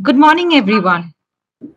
Good morning, everyone.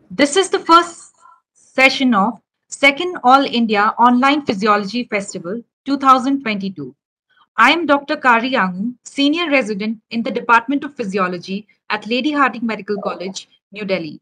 This is the first session of Second All India Online Physiology Festival 2022. I am Dr. Kari Angu, Senior Resident in the Department of Physiology at Lady Hardinge Medical College, New Delhi.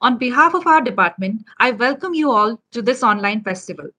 On behalf of our department, I welcome you all to this online festival.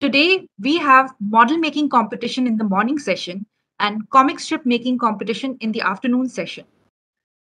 Today, we have model making competition in the morning session and comic strip making competition in the afternoon session.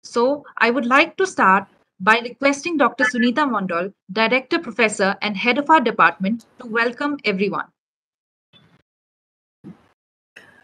So I would like to start by requesting Dr. Sunita Mondal, Director, Professor, and Head of our department, to welcome everyone.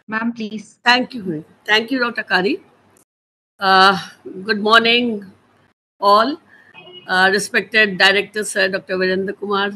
Ma'am, please. Thank you. Thank you, Dr. Kari. Uh, good morning, all. Uh, respected Director, Sir Dr. Virendra Kumar,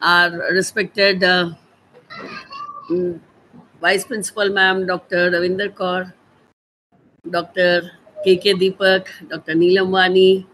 our respected uh, mm, Vice Principal, Ma'am, Dr. Ravinder Kaur, Dr. KK Deepak, Dr. Neelam Vani,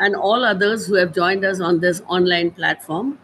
and all others who have joined us on this online platform.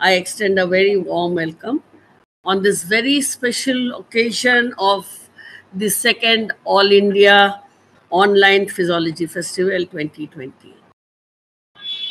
I extend a very warm welcome on this very special occasion of the second All India Online Physiology Festival 2020.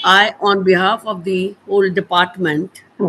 I, on behalf of the whole department, I'm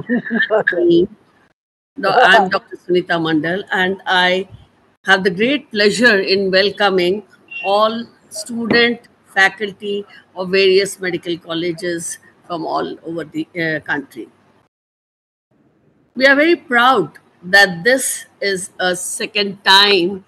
Dr. Sunita Mandal, and I have the great pleasure in welcoming all student faculty of various medical colleges from all over the uh, country. We are very proud that this is a second time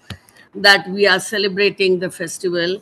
that we are celebrating the festival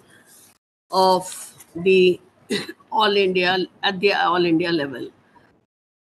of the All India at the All India level.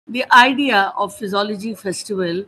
The idea of Physiology Festival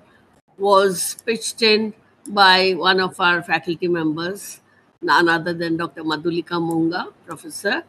was pitched in by one of our faculty members, none other than Dr. Madhulika Monga, professor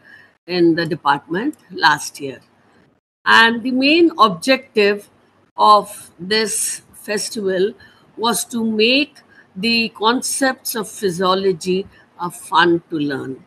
in the department last year. And the main objective of this festival was to make the concepts of physiology a fun to learn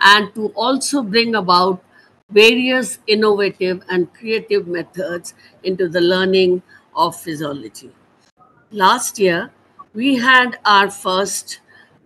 and to also bring about various innovative and creative methods into the learning of physiology. Last year, we had our first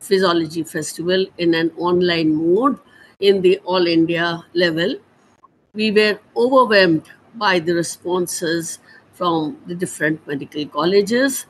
physiology festival in an online mode in the all India level. We were overwhelmed by the responses from the different medical colleges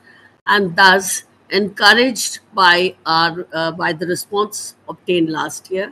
and thus encouraged by our uh, by the response obtained last year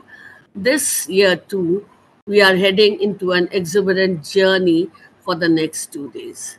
this year too we are heading into an exuberant journey for the next two days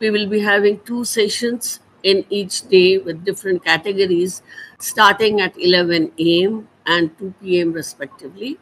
we will be having two sessions in each day with different categories starting at 11 a.m. and 2 p.m. respectively.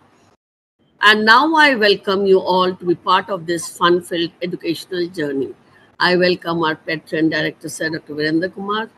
And now I welcome you all to be part of this fun filled educational journey. I welcome our patron director, Sir Dr. Virendra Kumar.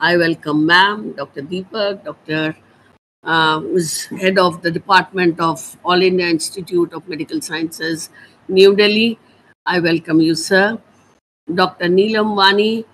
I welcome ma'am, Dr. Deepak, Dr. Uh, who's head of the Department of All India Institute of Medical Sciences, New Delhi. I welcome you, sir. Dr. Neelam Vani,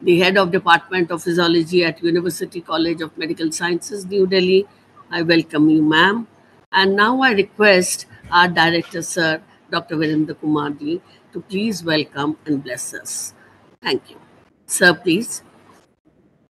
the head of Department of Physiology at University College of Medical Sciences, New Delhi. I welcome you, ma'am. And now I request our director, sir, Dr. Virendra Kumarji, to please welcome and bless us. Thank you. Sir, please.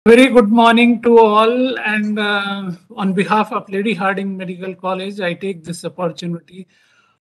Very good morning to all. And uh, on behalf of Lady Hardinge Medical College, I take this opportunity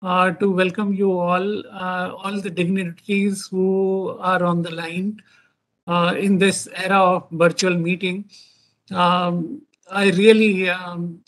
uh, to welcome you all, uh, all the dignitaries who are on the line uh, in this era of virtual meeting. Um, I really um,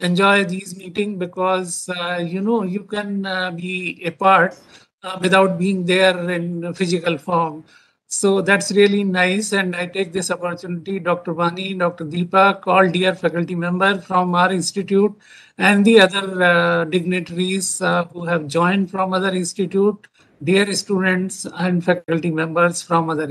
enjoy these meetings because uh, you know you can uh, be a part uh, without being there in physical form. So that's really nice. And I take this opportunity, Dr. Vani, Dr. Deepak, all dear faculty members from our institute and the other uh, dignitaries uh, who have joined from other institute dear students and faculty members from other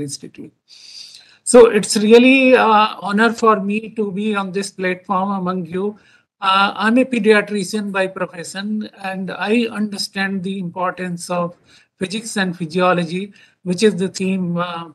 institutes. So it's really uh, honor for me to be on this platform among you. Uh, I'm a pediatrician by profession, and I understand the importance of physics and physiology, which is the theme uh,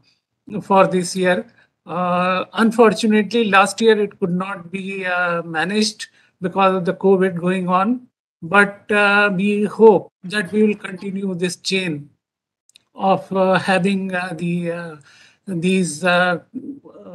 for this year. Uh, unfortunately, last year it could not be uh, managed because of the COVID going on but uh, we hope that we will continue this chain of uh, having uh, the uh, these uh,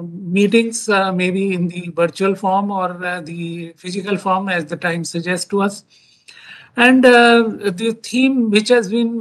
meetings maybe in the virtual form or the physical form as the time suggests to us. And the theme which has been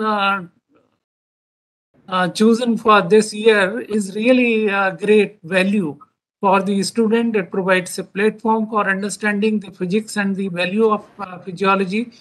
chosen for this year is really a great value for the student. It provides a platform for understanding the physics and the value of uh, physiology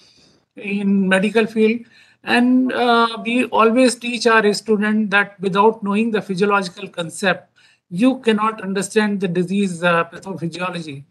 in medical field. And uh, we always teach our student that without knowing the physiological concept, you cannot understand the disease uh, pathophysiology.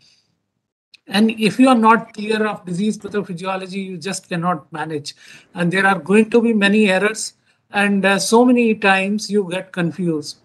And if you are not clear of disease pathophysiology, you just cannot manage. And there are going to be many errors. And uh, so many times you get confused.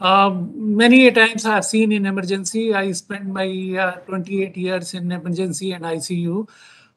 Um, many times I've seen in emergency, I spent my uh, 28 years in emergency and ICU.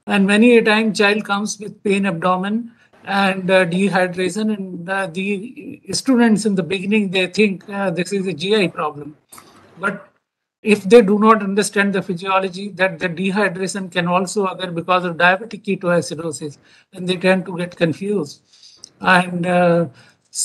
And many a time child comes with pain abdomen and uh, dehydration and uh, the students in the beginning, they think uh, this is a GI problem. But if they do not understand the physiology that the dehydration can also occur because of diabetic ketoacidosis and they tend to get confused and uh,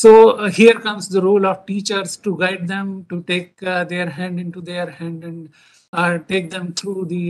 so uh, here comes the role of teachers to guide them to take uh, their hand into their hand and uh, take them through the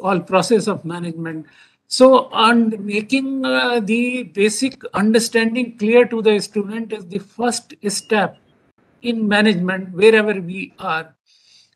all process of management. So on making uh, the basic understanding clear to the student is the first step in management wherever we are.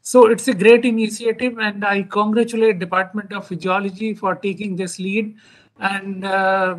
So it's a great initiative, and I congratulate Department of Physiology for taking this lead and uh,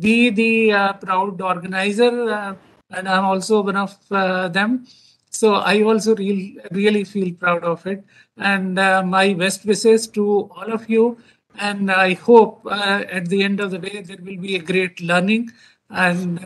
be the uh, proud organizer. Uh, and I'm also one of uh, them. So I also really, really feel proud of it. And uh, my best wishes to all of you. And I hope uh, at the end of the day, there will be a great learning. And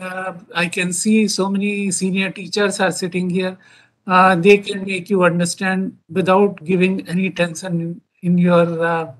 I can see so many senior teachers are sitting here uh, they can make you understand without giving any tension in, in your uh,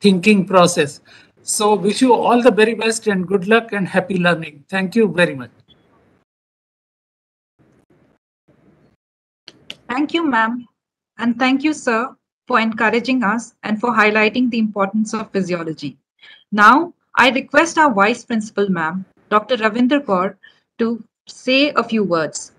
thinking process. So wish you all the very best and good luck and happy learning. Thank you very much. Thank you, ma'am. And thank you, sir, for encouraging us and for highlighting the importance of physiology. Now, I request our Vice Principal, ma'am, Dr. Ravinder Kaur, to say a few words.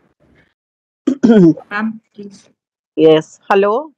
Ma'am, please. Yes. Hello.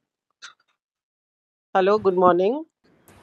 Hello. Good morning.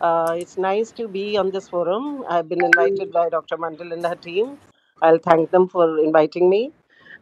Uh, it's nice to be on this forum. I've been invited by Dr. Mandal and her team. I'll thank them for inviting me.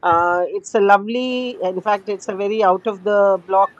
Uh, it's a lovely, in fact, it's a very out of the block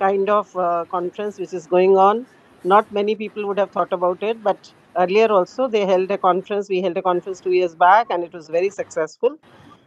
kind of uh, conference which is going on. Not many people would have thought about it, but earlier also they held a conference. We held a conference two years back and it was very successful.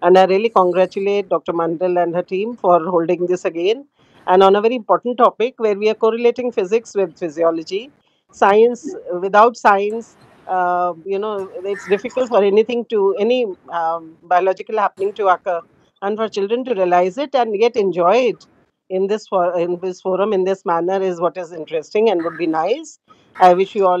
And I really congratulate Dr. Mandal and her team for holding this again. And on a very important topic where we are correlating physics with physiology. Science, without science, uh, you know, it's difficult for anything to, any um, biological happening to occur. And for children to realize it and yet enjoy it in this for, in this forum in this manner is what is interesting and would be nice. I wish you all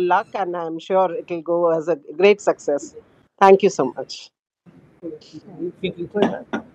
luck and I'm sure it will go as a great success. Thank you so much.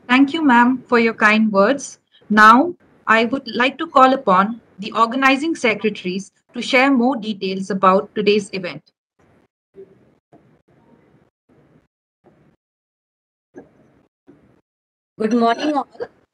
Thank you, ma'am, for your kind words. Now, I would like to call upon the organizing secretaries to share more details about today's event. Good morning, all.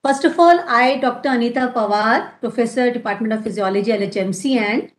First of all, I, Dr. Anita Pawar, Professor, Department of Physiology, LHMC, and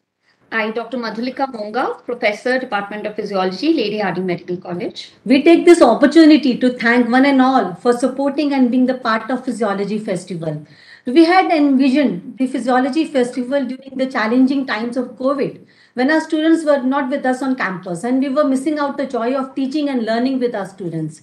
I, Dr. Madhulika Monga, Professor, Department of Physiology, Lady Hardinge Medical College. We take this opportunity to thank one and all for supporting and being the part of Physiology Festival. We had envisioned the Physiology Festival during the challenging times of COVID, when our students were not with us on campus and we were missing out the joy of teaching and learning with our students.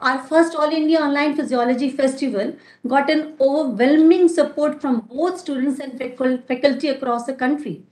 Our first All India Online Physiology Festival got an overwhelming support from both students and faculty across the country.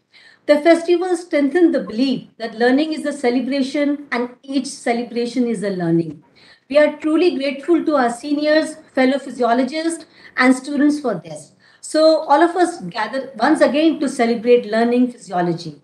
The festival strengthened the belief that learning is a celebration and each celebration is a learning. We are truly grateful to our seniors, fellow physiologists, and students for this. So, all of us gather once again to celebrate learning physiology.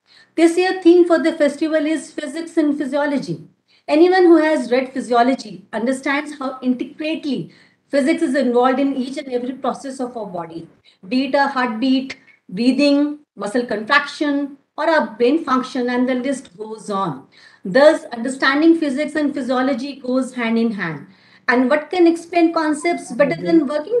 This year theme for the festival is physics and physiology. Anyone who has read physiology understands how intricately physics is involved in each and every process of our body, be it a heartbeat, breathing, muscle contraction, or our brain function, and the list goes on. Thus, understanding physics and physiology goes hand in hand. And what can explain concepts better than mm-hmm. working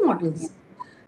models?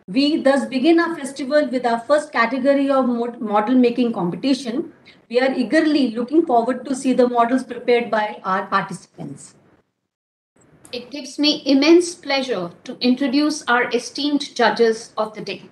We thus begin our festival with our first category of model making competition. We are eagerly looking forward to see the models prepared by our participants. It gives me immense pleasure to introduce our esteemed judges of the day.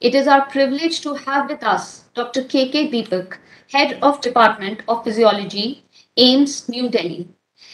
It is our privilege to have with us Dr. K.K. Deepak, Head of Department of Physiology, AIIMS, New Delhi.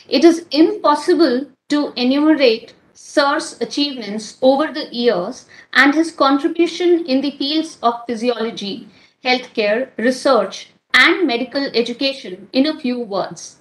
It is impossible to enumerate Sir's achievements over the years and his contribution in the fields of physiology, healthcare, research, and medical education in a few words.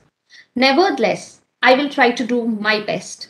Nevertheless, I will try to do my best.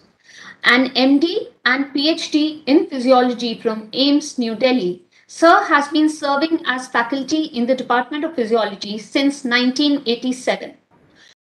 An MD and PhD in physiology from AIIMS New Delhi, Sir has been serving as faculty in the Department of Physiology since 1987.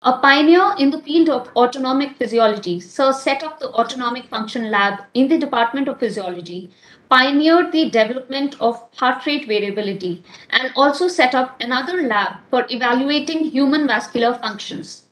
A pioneer in the field of autonomic physiology, Sir set up the Autonomic Function Lab in the Department of Physiology, pioneered the development of heart rate variability, and also set up another lab for evaluating human vascular functions.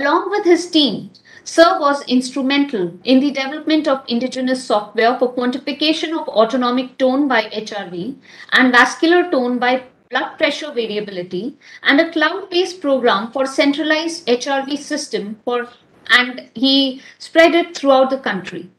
Along with his team, Sir was instrumental in the development of indigenous software for quantification of autonomic tone by HRV and vascular tone by blood pressure variability and a cloud-based program for centralized HRV system for and he spread it throughout the country.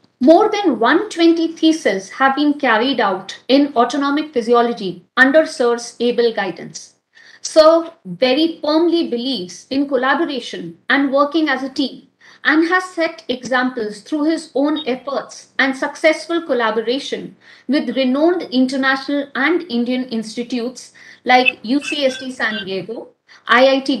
More than 120 theses have been carried out in autonomic physiology under Sir's able guidance. Sir very firmly believes in collaboration and working as a team and has set examples through his own efforts and successful collaboration with renowned international and Indian institutes like UCSD San Diego, IIT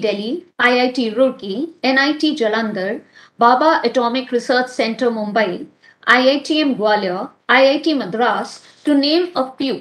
Delhi, IIT Roorkee, NIT Jalandhar, Bhabha Atomic Research Center Mumbai, IITM Gwalior, IIT Madras, to name a few.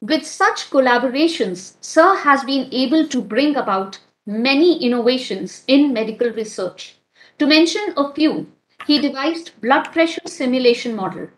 With such collaborations, Sir has been able to bring about many innovations in medical research. To mention a few, he devised blood pressure simulation model,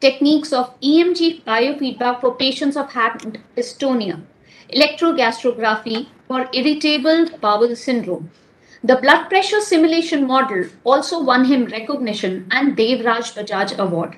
techniques of EMG biofeedback for patients of hand dystonia, electrogastrography for irritable bowel syndrome. The blood pressure simulation model also won him recognition and Devraj Bajaj Award,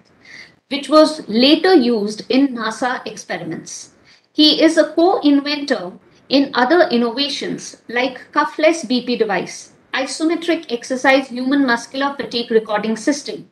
which was later used in NASA experiments. He is a co-inventor in other innovations like cuffless BP device, isometric exercise human muscular fatigue recording system,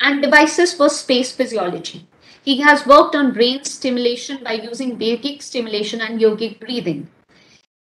and devices for space physiology. He has worked on brain stimulation by using vagal stimulation and yogic breathing.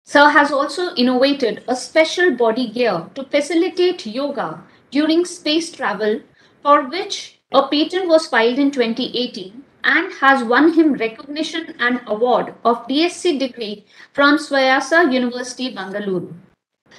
Sir has also innovated a special body gear to facilitate yoga during space travel, for which a patent was filed in 2018 and has won him recognition and award of DSc degree from Vyasa University, Bangalore.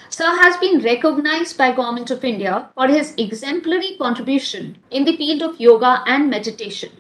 Sir has been recognized by Government of India for his exemplary contribution in the field of yoga and meditation.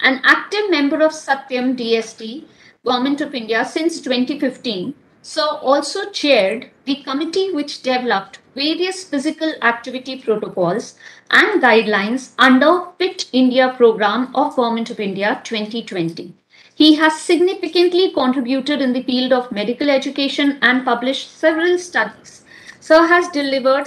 An active member of Satyam DST, Government of India since 2015, Sir also chaired the committee which developed various physical activity protocols and guidelines under Fit India program of Government of India 2020. He has significantly contributed in the field of medical education and published several studies. Sir has delivered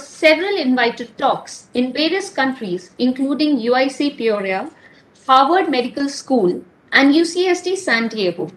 several invited talks in various countries, including UIC Peoria, Harvard Medical School, and UCSD San Diego.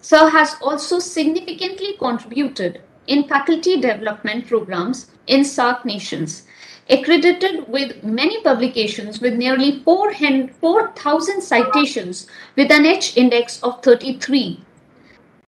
Sir has also significantly contributed in faculty development programs in SAARC nations, accredited with many publications with nearly 4,000 citations with an H index of 33.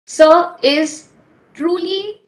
Sir is truly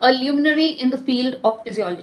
a luminary in the field of physiology.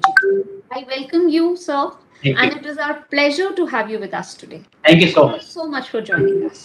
I welcome you, sir, Thank and you. it is our pleasure to have you with us today. Thank you so much. so much for joining us.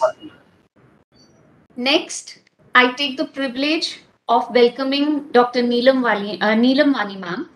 Next, I take the privilege of welcoming Dr. Neelam Vani, uh, Neelam Vani ma'am.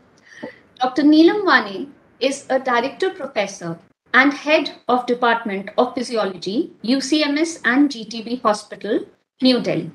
Dr. Neelam Vani is a director professor and head of Department of Physiology, UCMS and GTB Hospital, New Delhi.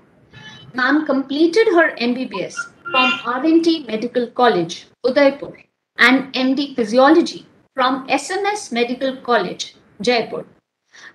Ma'am completed her MBBS from RNT Medical College, Udaipur, and MD Physiology from SMS Medical College, Jaipur.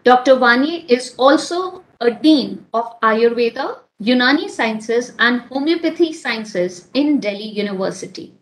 Dr. Vani is also a Dean of Ayurveda, Unani Sciences, and Homeopathy Sciences in Delhi University.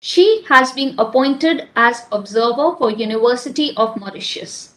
She has been appointed as observer for University of Mauritius.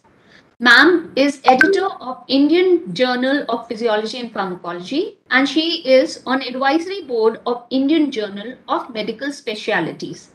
Ma'am is editor of Indian Journal of Physiology and Pharmacology, and she is on advisory board of Indian Journal of Medical Specialities.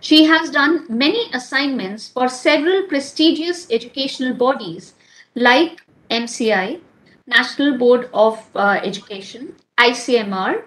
She has done many assignments for several prestigious educational bodies like MCI, National Board of uh, Education, ICMR,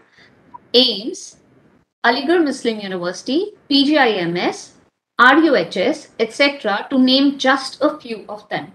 AIIMS, Aligarh Muslim University, PGIMS, RUHS, etc., to name just a few of them.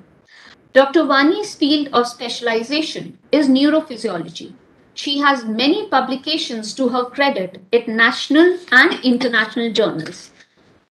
Dr. Vani's field of specialization is neurophysiology. She has many publications to her credit in national and international journals.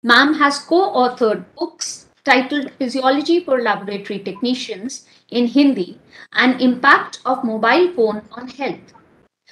Ma'am has co authored books titled Physiology for Laboratory Technicians in Hindi and Impact of Mobile Phone on Health.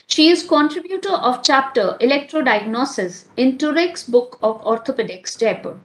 She is contributor of chapter Electrodiagnosis in Turek's Book of Orthopedics, Jaipur.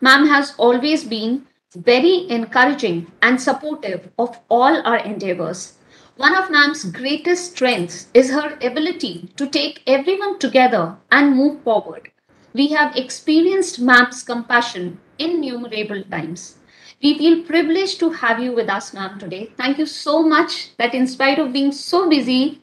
Ma'am has always been very encouraging and supportive of all our endeavors. One of Ma'am's greatest strengths is her ability to take everyone together and move forward. We have experienced Ma'am's compassion innumerable times. We feel privileged to have you with us, ma'am, today. Thank you so much that, in spite of being so busy,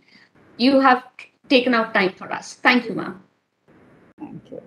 you have taken out time for us. Thank you, ma'am. Thank you.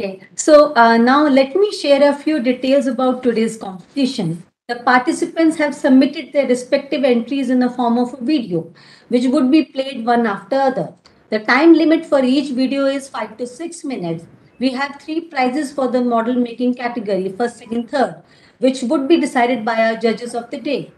Okay, so uh, now let me share a few details about today's competition. The participants have submitted their respective entries in the form of a video, which would be played one after other. The time limit for each video is 5 to 6 minutes. We have three prizes for the model making category, first, second, third which would be decided by our judges of the day.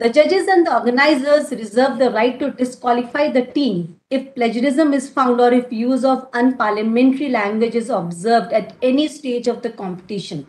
The judges and the organizers reserve the right to disqualify the team if plagiarism is found or if use of unparliamentary language is observed at any stage of the competition.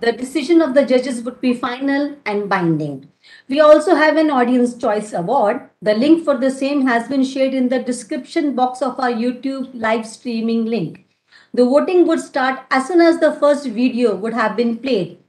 The decision of the judges would be final and binding. We also have an Audience Choice Award. The link for the same has been shared in the description box of our YouTube live streaming link. The voting would start as soon as the first video would have been played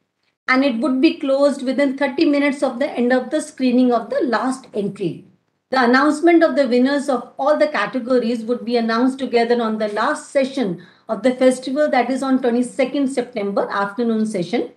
and it would be closed within 30 minutes of the end of the screening of the last entry. The announcement of the winners of all the categories would be announced together on the last session of the festival that is on 22nd September afternoon session.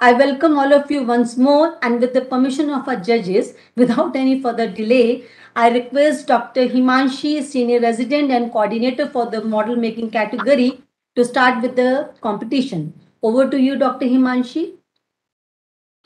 I welcome all of you once more and with the permission of our judges, without any further delay, I request Dr. Himanshi, Senior Resident and Coordinator for the Model Making category to start with the competition. Over to you, Dr. Himanshi.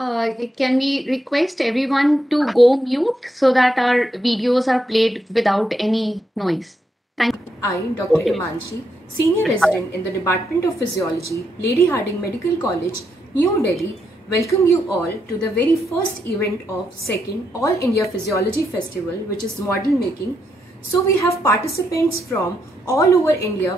Uh, can we request everyone to go mute so that our videos are played without any noise? Thank you. I, Dr. Himanshi, Senior Resident in the Department of Physiology, Lady Hardinge Medical College, New Delhi, welcome you all to the very first event of second All India Physiology Festival, which is model making. So we have participants from all over India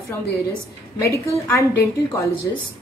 from various medical and dental colleges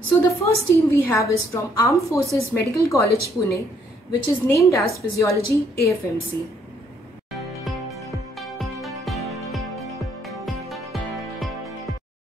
so the first team we have is from Armed Forces Medical College Pune, which is named as Physiology AFMC.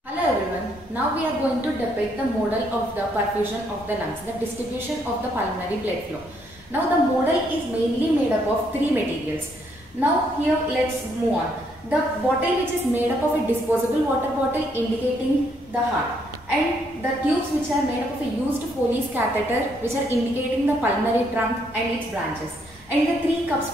Hello everyone, now we are going to depict the model of the perfusion of the lungs, the distribution of the pulmonary blood flow. Now the model is mainly made up of three materials. Now here let's move on. The bottle which is made up of a disposable water bottle indicating the heart and the tubes which are made up of a used Foley's catheter which are indicating the pulmonary trunk and its branches and the three cups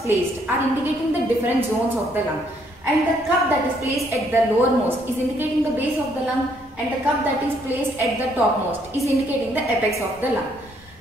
placed are indicating the different zones of the lung and the cup that is placed at the lowermost is indicating the base of the lung and the cup that is placed at the topmost is indicating the apex of the lung.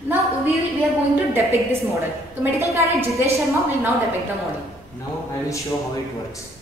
Now we, will, we are going to depict this model. The medical cadet Jitesh Sharma will now depict the model. Now I will show how it works.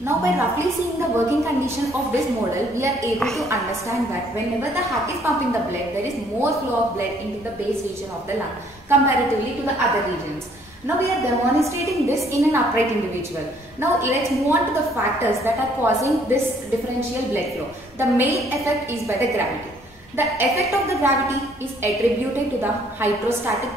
Now by roughly seeing the working condition of this model, we are able to understand that whenever the heart is pumping the blood, there is more flow of blood into the base region of the lung comparatively to the other regions. Now we are demonstrating this in an upright individual. Now let's move on to the factors that are causing this differential blood flow. The main effect is by the gravity. The effect of the gravity is attributed to the hydrostatic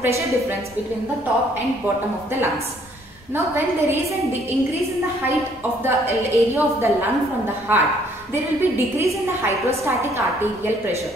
pressure difference between the top and bottom of the lungs. Now when there is an increase in the height of the area of the lung from the heart, there will be decrease in the hydrostatic arterial pressure.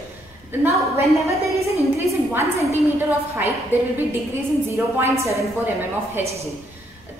Now, whenever there is an increase in 1 centimeter of height, there will be decrease in 0.74 mm of Hg.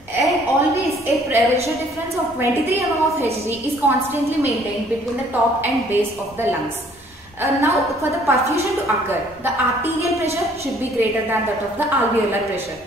And always a pressure difference of 23 mm of Hg is constantly maintained between the top and base of the lungs. Uh, now, for the perfusion to occur, the arterial pressure should be greater than that of the alveolar pressure.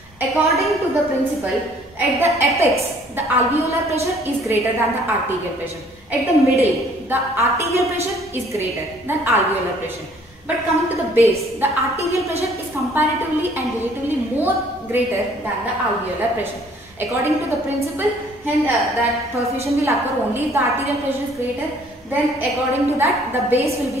According to the principle, at the apex, the alveolar pressure is greater than the arterial pressure. At the middle, the arterial pressure is greater than alveolar pressure. But coming to the base, the arterial pressure is comparatively and relatively more greater than the alveolar pressure. According to the principle, and uh, that perfusion will occur only if the arterial pressure is greater, then according to that, the base will be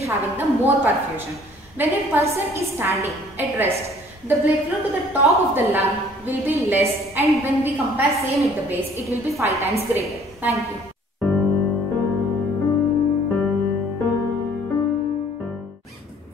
having the more perfusion. When a person is standing at rest, the blood flow to the top of the lung will be less and when we compare same at the base, it will be 5 times greater. Thank you.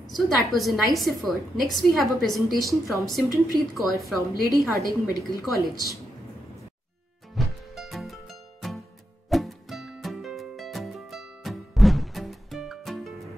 So that was a nice effort. Next we have a presentation from Simranpreet Kaur from Lady Hardinge Medical College.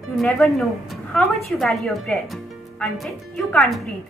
You never know how much you value your breath until you can't breathe.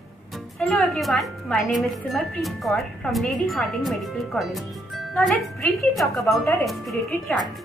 Hello everyone, my name is Simranpreet Kaur from Lady Hardinge Medical College. Now let's briefly talk about our respiratory tract.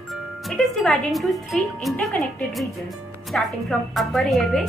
It is divided into three interconnected regions starting from upper airway,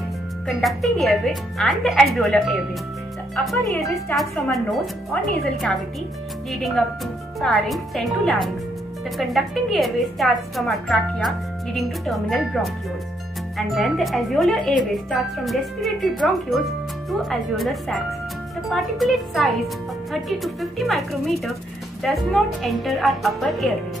conducting airway and the alveolar airway. The upper airway starts from our nose or nasal cavity leading up to pharynx then to larynx. The conducting airway starts from our trachea leading to terminal bronchioles. And then the alveolar airway starts from respiratory bronchioles to alveolar sacs. The particulate size of 30 to 50 micrometer does not enter our upper airway.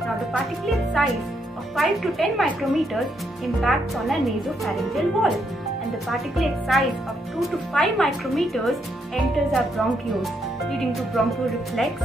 Now the particulate size of 5 to 10 micrometers impacts on our nasopharyngeal wall and the particulate size of 2 to 5 micrometers enters our bronchioles leading to bronchoreflex,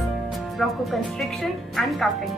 bronchoconstriction and coughing.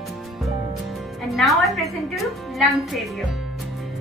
And now I present to you lung failure.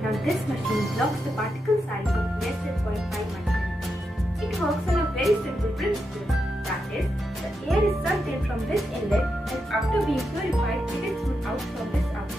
Now this machine blocks the particle size of less than 0.5 micrometers. It works on a very simple principle. That is, the air is sucked in from this inlet and after being purified, it is put out from this outlet.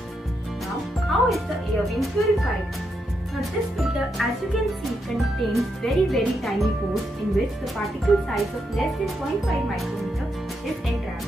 Now, how is the air being purified? Now this filter as you can see contains very very tiny pores in which the particle size of less than 0.5 micrometer is entrapped.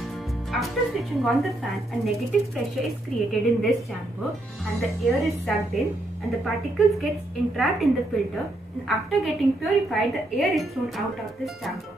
After switching on the fan, a negative pressure is created in this chamber and the air is sucked in and the particles gets entrapped in the filter and after getting purified, the air is thrown out of this chamber.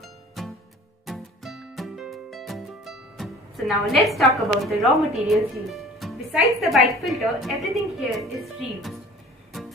So now let's talk about the raw materials used. Besides the bike filter, everything here is reused.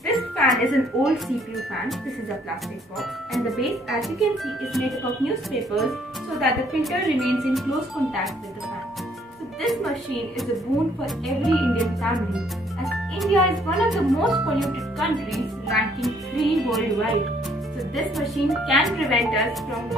This fan is an old CPU fan, this is a plastic box and the base as you can see is made up of newspapers so that the filter remains in close contact with the fan. So this machine is a boon for every Indian family as India is one of the most polluted countries ranking 3 worldwide. So this machine can prevent us from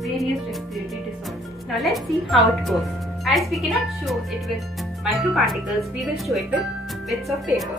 various respiratory disorders. Now let's see how it goes. As we cannot show it with microparticles, we will show it with bits of paper.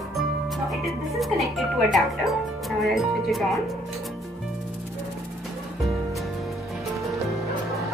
Now it is, this is connected to adapter. Now I'll switch it on.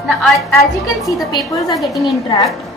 Now as you can see the papers are getting entrapped.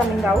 Coming out.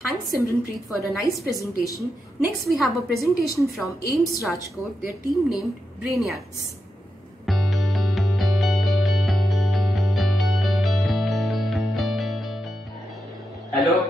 Thanks Simranpreet for a nice presentation. Next we have a presentation from AIIMS Rajkot, their team named Brainiacs.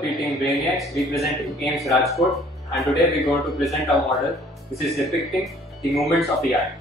Hello, greeting Brainiacs, representing AIIMS Rajkot, and today we're going to present our model. This is depicting the movements of the eye.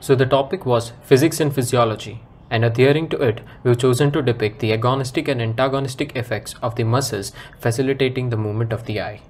So the topic was physics and physiology, and adhering to it, we've chosen to depict the agonistic and antagonistic effects of the muscles facilitating the movement of the eye.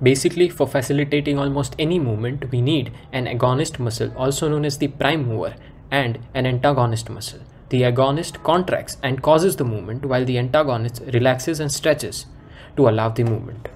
Basically, for facilitating almost any movement, we need an agonist muscle, also known as the prime mover, and an antagonist muscle. The agonist contracts and causes the movement, while the antagonist relaxes and stretches to allow the movement.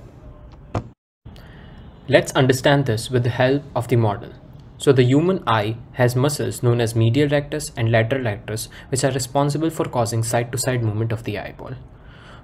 Let's understand this with the help of the model. So the human eye has muscles known as medial rectus and lateral rectus which are responsible for causing side-to-side -side movement of the eyeball.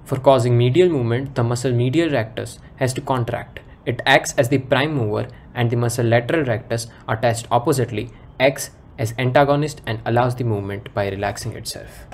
For causing medial movement, the muscle medial rectus has to contract. It acts as the prime mover and the muscle lateral rectus attached oppositely acts as antagonist and allows the movement by relaxing itself.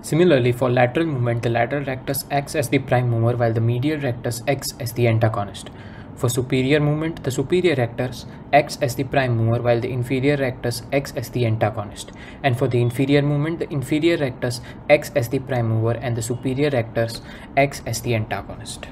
Similarly, for lateral movement, the lateral rectus acts as the prime mover while the medial rectus acts as the antagonist. For superior movement, the superior rectus acts as the prime mover while the inferior rectus acts as the antagonist. And for the inferior movement, the inferior rectus acts as the prime mover and the superior rectus acts as the antagonist.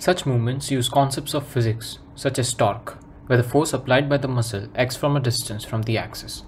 Such movements use concepts of physics, such as torque, where the force applied by the muscle acts from a distance from the axis.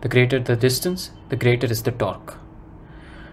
The greater the distance, the greater is the torque.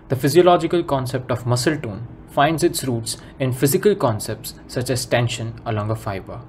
The physiological concept of muscle tone finds its roots in physical concepts such as tension along a fiber.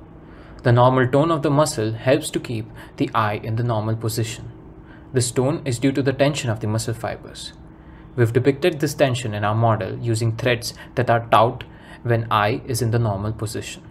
The normal tone of the muscle helps to keep the eye in the normal position. This tone is due to the tension of the muscle fibers. We've depicted this tension in our model using threads that are taut when eye is in the normal position.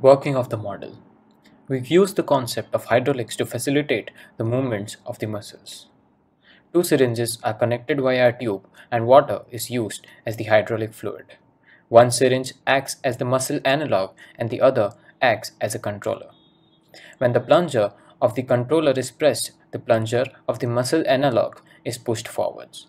Working of the model. We've used the concept of hydraulics to facilitate the movements of the muscles. Two syringes are connected via a tube and water is used as the hydraulic fluid. One syringe acts as the muscle analog and the other acts as a controller. When the plunger of the controller is pressed, the plunger of the muscle analog is pushed forwards.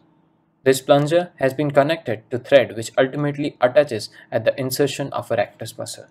This plunger has been connected to thread which ultimately attaches at the insertion of a rectus muscle.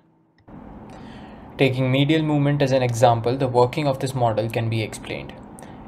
Taking medial movement as an example, the working of this model can be explained.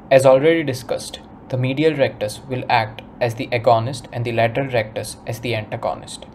As already discussed, the medial rectus will act as the agonist and the lateral rectus as the antagonist.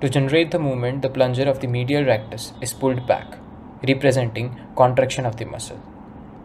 To generate the movement, the plunger of the medial rectus is pulled back, representing contraction of the muscle,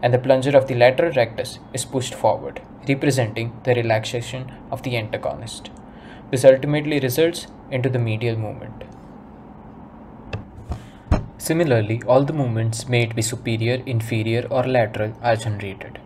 and the plunger of the lateral rectus is pushed forward, representing the relaxation of the antagonist. This ultimately results into the medial movement. Similarly, all the movements may it be superior, inferior or lateral are generated.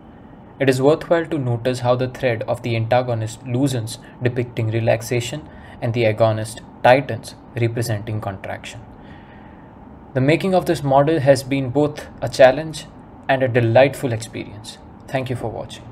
It is worthwhile to notice how the thread of the antagonist loosens, depicting relaxation, and the agonist tightens, representing contraction. The making of this model has been both a challenge and a delightful experience. Thank you for watching.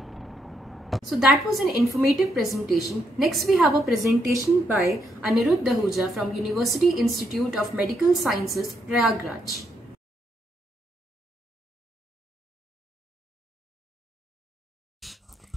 So that was an informative presentation. Next we have a presentation by Anirudh Dahuja from University Institute of Medical Sciences, Prayagraj.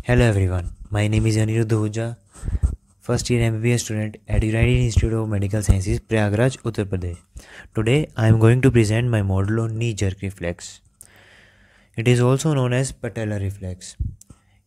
Hello everyone, my name is Anirudh Dahuja, first year MBBS student at United Institute of Medical Sciences, Prayagraj, Uttar Pradesh. Today I am going to present my model on knee jerk reflex. It is also known as patellar reflex.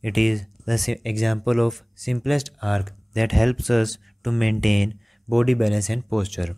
It is the example of simplest arc that helps us to maintain body balance and posture.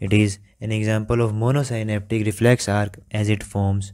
It is an example of monosynaptic reflex arc as it forms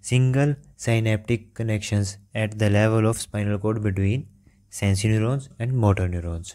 single synaptic connections at the level of spinal cord between sensory neurons and motor neurons.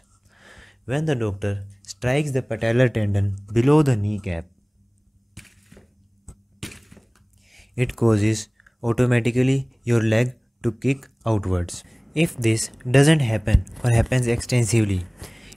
When the doctor strikes the patellar tendon below the kneecap, it causes automatically your leg to kick outwards. If this doesn't happen or happens extensively,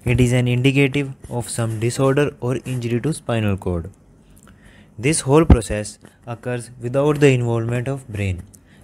it is an indicative of some disorder or injury to spinal cord. This whole process occurs without the involvement of brain.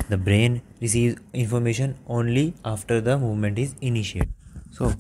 The brain receives information only after the movement is initiated. So,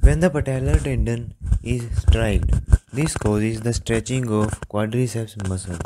when the patellar tendon is striked, this causes the stretching of quadriceps muscles.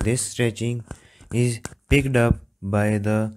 This stretching is picked up by the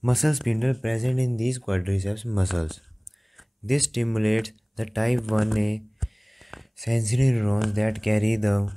muscle spindle present in these quadriceps muscles. This stimulates the type 1a sensory neurons that carry the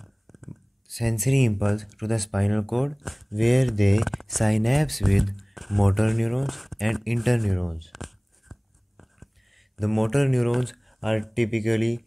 sensory impulse to the spinal cord where they synapse with motor neurons and interneurons. The motor neurons are typically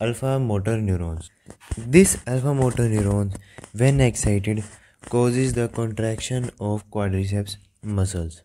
alpha motor neurons. These alpha motor neurons, when excited, causes the contraction of quadriceps muscles.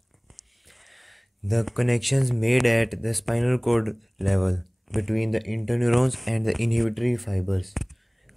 The connections made at the spinal cord level between the interneurons and the inhibitory fibers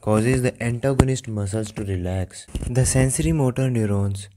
causes the antagonist muscles to relax. The sensory motor neurons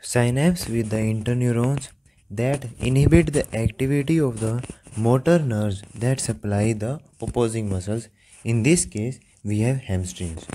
synapse with the interneurons that inhibit the activity of the motor nerves that supply the opposing muscles. In this case, we have hamstrings.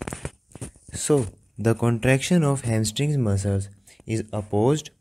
So, the contraction of hamstrings muscles is opposed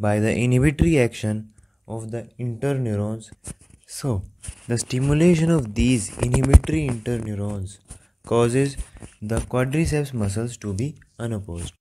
by the inhibitory action of the interneurons. So, the stimulation of these inhibitory interneurons causes the quadriceps muscles to be unopposed.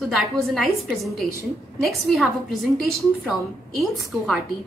So that was a nice presentation. Next we have a presentation from AIIMS Guwahati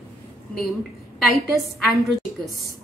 named Titus Andronicus.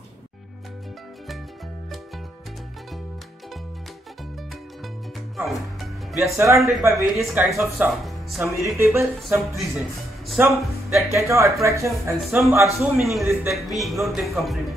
We are surrounded by various kinds of sound, some irritable, some pleasant, some that catch our attraction and some are so meaningless that we ignore them completely.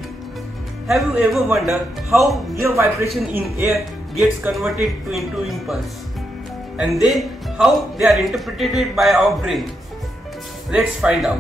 Have you ever wondered how mere vibration in air gets converted to into impulse? And then how they are interpreted by our brain. Let's find out.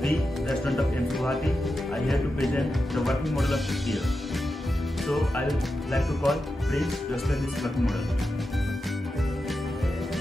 The restaurant of AIIMS Guwahati are here to present the working model of ear. So I would like to call Prince to explain this working model.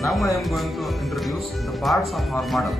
Now I am going to introduce the parts of our model.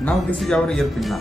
Now this is our ear pinna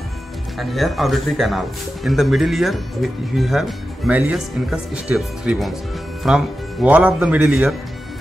and here auditory canal. In the middle ear we, we have malleus incus stapes, three bones. From wall of the middle ear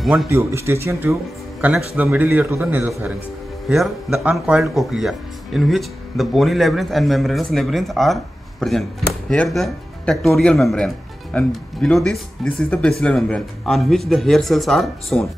one tube, Eustachian tube, connects the middle ear to the nasopharynx. Here, the uncoiled cochlea, in which the bony labyrinth and membranous labyrinth are present. Here, the tectorial membrane, and below this, this is the basilar membrane, on which the hair cells are shown.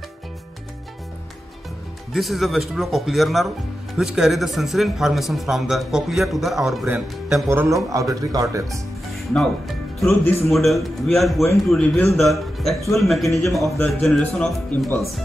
This is the vestibulocochlear nerve, which carry the sensory information from the cochlea to the our brain, temporal lobe, auditory cortex. Now, through this model, we are going to reveal the actual mechanism of the generation of impulse.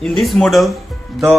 In this model, the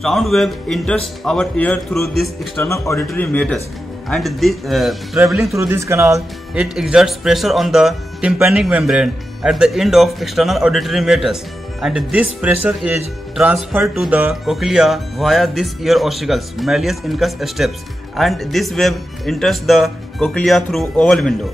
sound wave enters our ear through this external auditory meatus and this, uh, traveling through this canal, it exerts pressure on the tympanic membrane at the end of external auditory meatus and this pressure is transferred to the cochlea via this ear ossicles, malleus incus stapes and this wave enters the cochlea through oval window.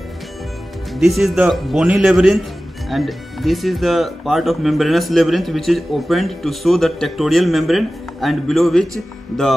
This is the bony labyrinth and this is the part of membranous labyrinth which is opened to show the tectorial membrane and below which the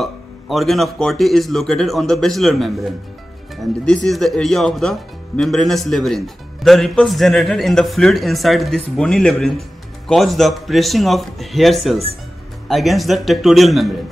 organ of Corti is located on the basilar membrane and this is the area of the membranous labyrinth. The ripples generated in the fluid inside this bony labyrinth cause the pressing of hair cells against the tectorial membrane.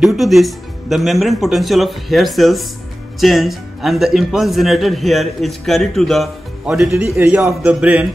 Due to this, the membrane potential of hair cells change and the impulse generated here is carried to the auditory area of the brain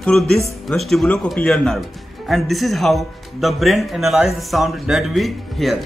through this vestibulocochlear nerve and this is how the brain analyzes the sound that we hear.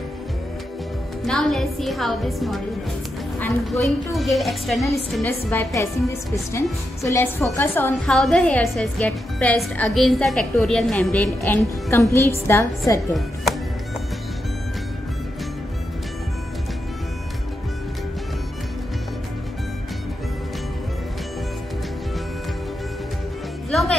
Now let's see how this model works. I'm going to give external stimulus by pressing this piston. So let's focus on how the hair cells get pressed against the tectorial membrane and completes the circuit.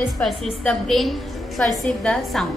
As the persists, the brain perceives the sound.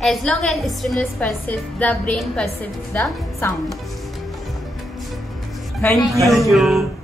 As long as stimulus persists, the brain perceives the sound. Thank, Thank you. you.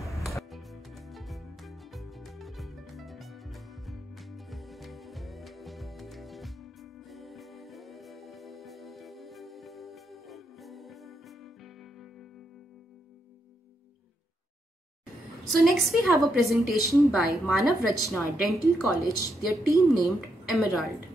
So next we have a presentation by Manav Rachna Dental College, their team named Emerald.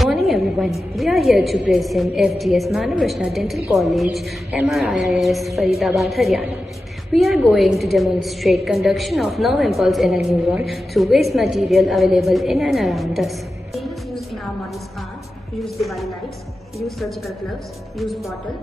Morning everyone, we are here to present FDS Manav Rachna Dental College, MRIIS, Faridabad, Haryana. We are going to demonstrate conduction of nerve impulse in a neuron through waste material available in and around us. Things used in our models are use Diwali lights, use surgical gloves, use bottle,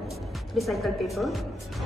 recycled paper,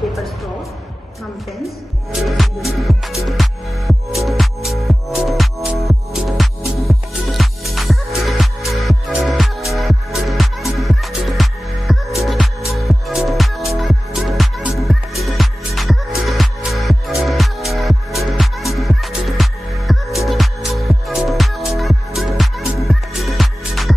paper straw, thumb pins.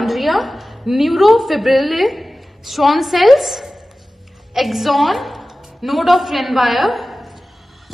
Mitochondria, Schwann cells, axon, node of Ranvier,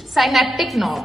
synaptic knob.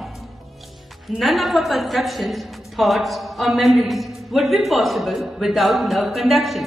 None of our perceptions, thoughts or memories would be possible without nerve conduction.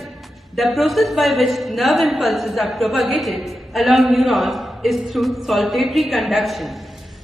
The process by which nerve impulses are propagated along neurons is through saltatory conduction.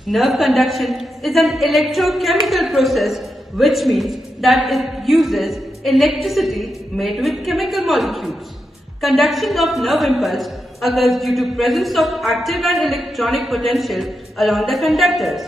Nerve conduction is an electrochemical process which means that it uses electricity made with chemical molecules. Conduction of nerve impulse occurs due to presence of active and electrotonic potential along the conductors.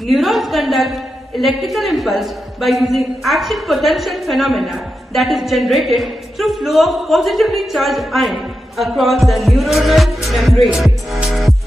Neurons conduct electrical impulse by using action potential phenomena that is generated through flow of positively charged ion across the neuronal membrane.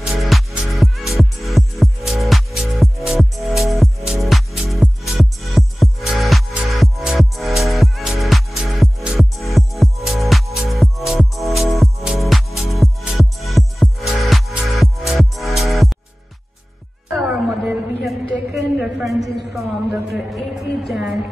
References from Dr. A.P. Jain,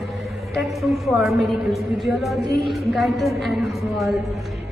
textbook for medical physiology, Guyton and Hall,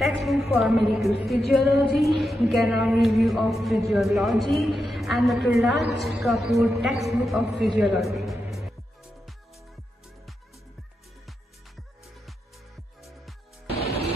textbook for medical physiology, Ganong review of physiology, and Dr. Raj Kapoor, textbook of physiology.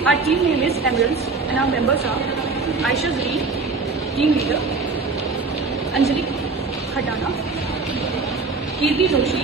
Our team name is Emeralds and our members are Aisha Zuri, team leader, Anjali Khatana, Kirti Joshi,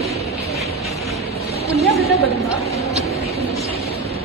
Punya Vita Badumba,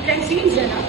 Francine Zena,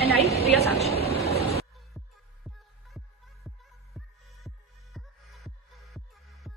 and I, Priya Sakshi.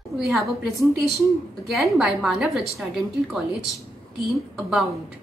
We have a presentation again by Manav Rachna Dental College team Abound.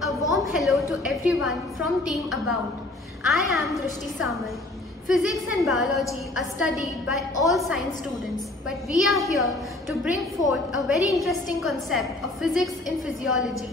A warm hello to everyone from Team Abound. I am Drishti Samal. Physics and biology are studied by all science students, but we are here to bring forth a very interesting concept of physics in physiology.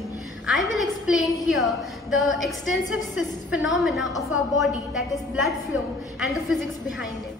I will explain here the extensive phenomena of our body that is blood flow and the physics behind it.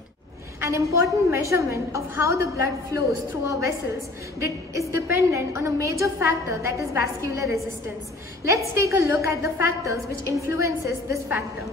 An important measurement of how the blood flows through our vessels is dependent on a major factor that is vascular resistance. Let's take a look at the factors which influences this factor.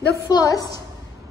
The first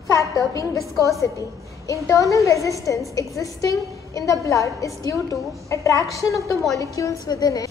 factor being viscosity. Internal resistance existing in the blood is due to attraction of the molecules within it.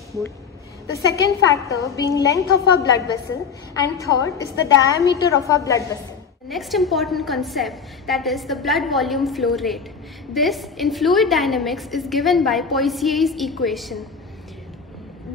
The second factor being length of our blood vessel and third is the diameter of our blood vessel. The next important concept that is the blood volume flow rate. This in fluid dynamics is given by Poiseuille's equation.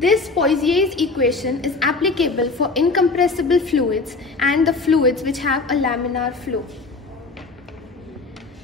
This Poiseuille's equation is applicable for incompressible fluids and the fluids which have a laminar flow.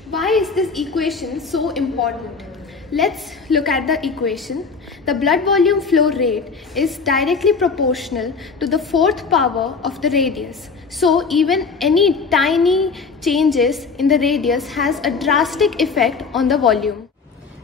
Why is this equation so important? Let's look at the equation. The blood volume flow rate is directly proportional to the fourth power of the radius. So even any tiny changes in the radius has a drastic effect on the volume.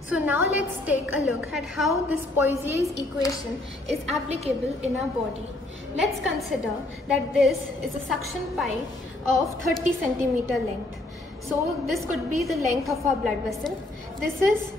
So now let's take a look at how this Poiseuille's equation is applicable in our body. Let's consider that this is a suction pipe of 30 centimeter length. So this could be the length of our blood vessel. This is,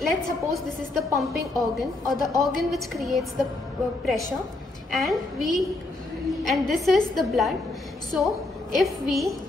let's suppose this is the pumping organ or the organ which creates the uh, pressure and we, and this is the blood. So if we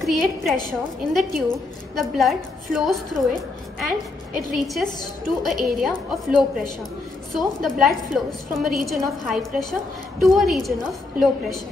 create pressure in the tube, the blood flows through it and it reaches to an area of low pressure. So the blood flows from a region of high pressure to a region of low pressure.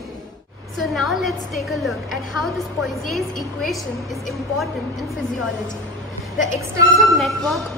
So now let's take a look at how this Poiseuille's equation is important in physiology. The extensive network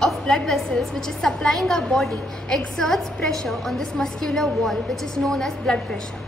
of blood vessels which is supplying our body exerts pressure on this muscular wall which is known as blood pressure.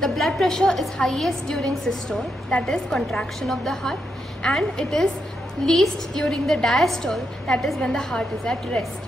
The blood pressure is highest during systole that is contraction of the heart and it is least during the diastole that is when the heart is at rest.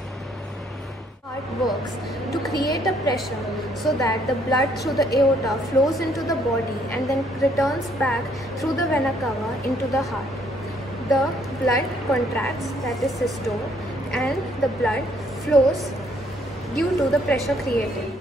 Heart works to create a pressure so that the blood through the aorta flows into the body and then returns back through the vena cava into the heart. The blood contracts that is systole and the blood flows due to the pressure created.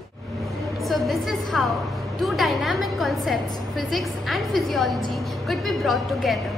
So this is how two dynamic concepts, physics and physiology, could be brought together.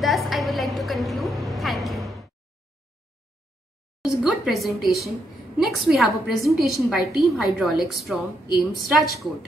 Thus, I would like to conclude. Thank you. It was a good presentation. Next, we have a presentation by Team Hydraulics from AIIMS Rajkot.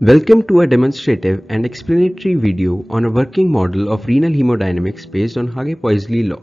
Welcome to a demonstrative and explanatory video on a working model of renal hemodynamics based on Hagen-Poiseuille law.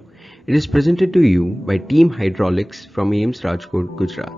It is presented to you by Team Hydraulics from AIIMS Rajkot, Gujarat.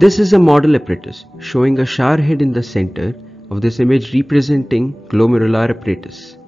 This is a model apparatus showing a shower head in the center of this image representing glomerular apparatus.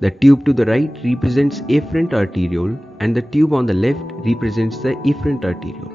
The tube to the right represents afferent arteriole and the tube on the left represents the efferent arteriole.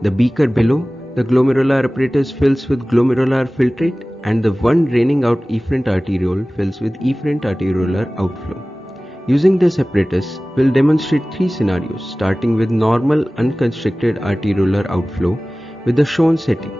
The beaker below the glomerular apparatus fills with glomerular filtrate and the one draining out efferent arteriole fills with efferent arteriolar outflow. Using this apparatus, we'll demonstrate three scenarios starting with normal unconstricted arteriolar outflow with the shown setting.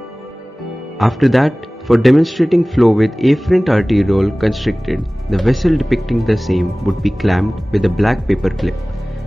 After that, for demonstrating flow with afferent arteriole constricted, the vessel depicting the same would be clamped with a black paper clip.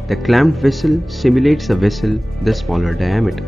The clamped vessel simulates a vessel the smaller diameter.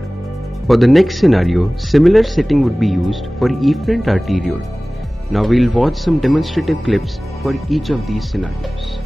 For the next scenario, similar setting would be used for efferent arteriole. Now we'll watch some demonstrative clips for each of these scenarios.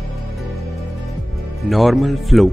Normal flow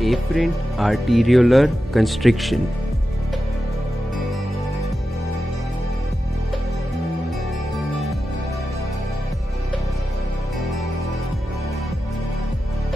Afferent arteriolar constriction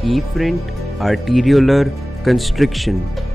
efferent arteriolar constriction.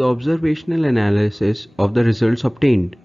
The observational analysis of the results obtained.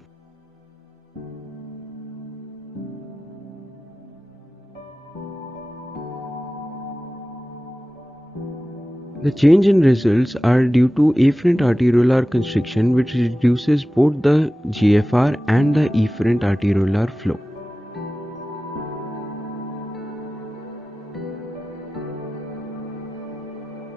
The change in results are due to afferent arteriolar constriction which reduces both the GFR and the efferent arteriolar flow.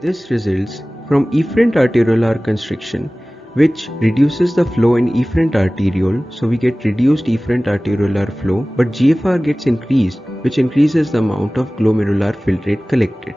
This results from efferent arteriolar constriction which reduces the flow in efferent arteriole so we get reduced efferent arteriolar flow but GFR gets increased which increases the amount of glomerular filtrate collected.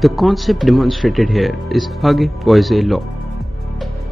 The concept demonstrated here is Hagen-Poiseuille law.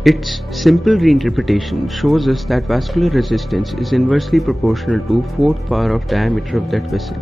Its simple reinterpretation shows us that vascular resistance is inversely proportional to fourth power of diameter of that vessel.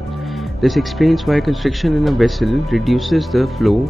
This explains why constriction in a vessel reduces the flow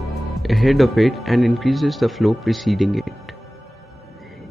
ahead of it and increases the flow preceding it.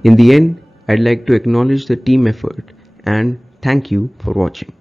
In the end, I'd like to acknowledge the team effort and thank you for watching.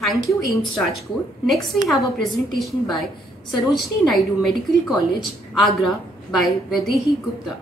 Thank you AIIMS Rajkot. Next we have a presentation by Sarojini Naidu Medical College, Agra by Vaidehi Gupta.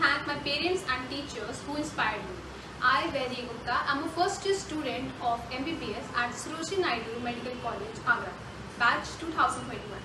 Thank my parents and teachers who inspired me. I, Vaidehi Gupta, am a first year student of MBBS at Sarojini Naidu Medical College, Agra, batch 2021.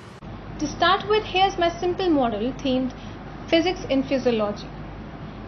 To start with, here's my simple model themed Physics in Physiology.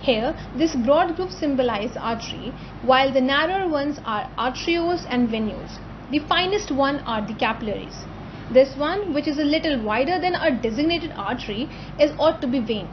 Here, this broad group symbolize artery, while the narrower ones are arterioles and venules. The finest one are the capillaries. This one, which is a little wider than a designated artery, is ought to be vein.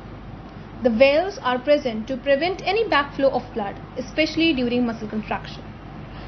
The valves are present to prevent any backflow of blood, especially during muscle contraction.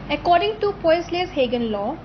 According to Poiseuille's Hagen law,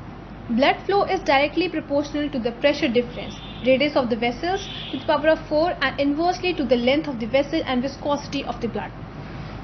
blood flow is directly proportional to the pressure difference, radius of the vessels to the power of 4 and inversely to the length of the vessel and viscosity of the blood.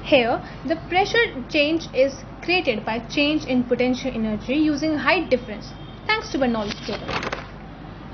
Here, the pressure change is created by change in potential energy using height difference, thanks to Bernoulli's theorem.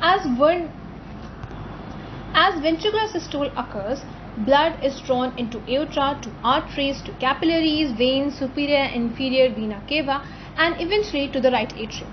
As, as ventricular systole occurs, blood is drawn into aorta to arteries to capillaries, veins, superior and inferior vena cava and eventually to the right atrium.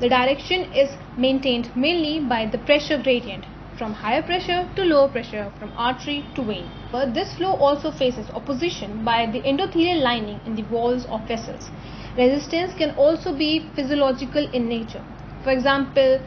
The direction is maintained mainly by the pressure gradient from higher pressure to lower pressure from artery to vein. But this flow also faces opposition by the endothelial lining in the walls of vessels. Resistance can also be physiological in nature. For example,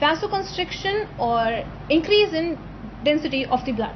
vasoconstriction or increase in density of the blood.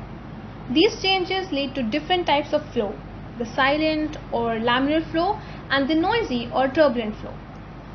These changes lead to different types of flow, the silent or laminar flow and the noisy or turbulent flow.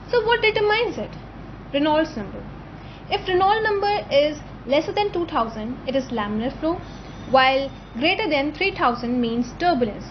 So what determines it? Reynolds number. If Reynolds number is lesser than 2000, it is laminar flow, while greater than 3000 means turbulence.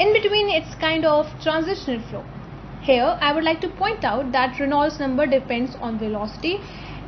In between, it's kind of transitional flow. Here, I would like to point out that Reynolds number depends on velocity,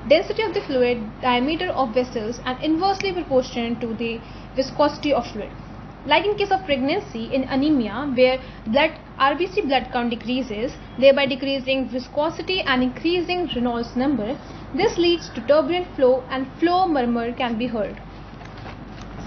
density of the fluid, diameter of vessels and inversely proportional to the viscosity of fluid. Like in case of pregnancy in anemia where blood RBC blood count decreases thereby decreasing viscosity and increasing Reynolds number this leads to turbulent flow and flow murmur can be heard.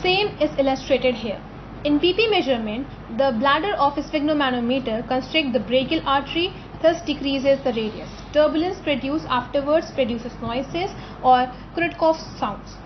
Same is illustrated here. In BP measurement, the bladder of sphygmomanometer constricts the brachial artery, thus decreases the radius. Turbulence produced afterwards produces noises or Korotkov's sounds.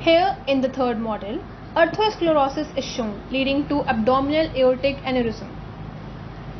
Here in the third model, atherosclerosis is shown leading to abdominal aortic aneurysm.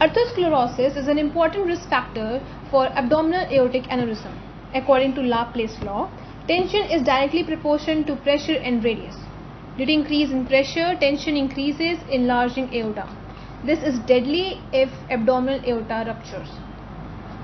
Atherosclerosis is an important risk factor for abdominal aortic aneurysm. According to Laplace law, tension is directly proportional to pressure and radius. Due to increase in pressure, tension increases, enlarging aorta. This is deadly if abdominal aorta ruptures.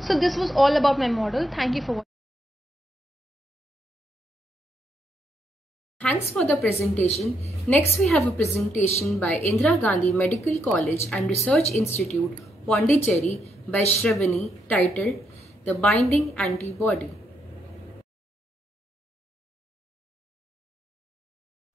So this was all about my model. Thank you for watching. Thanks for the presentation. Next we have a presentation by Indira Gandhi Medical College and Research Institute, Pondicherry by Shravani titled The Binding Antibody.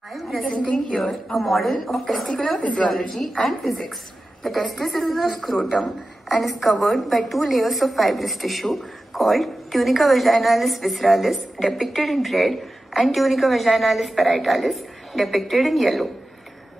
I am presenting here a model of testicular physiology and physics. The testis is in the scrotum and is covered by two layers of fibrous tissue called tunica vaginalis visceralis depicted in red and tunica vaginalis parietalis depicted in yellow.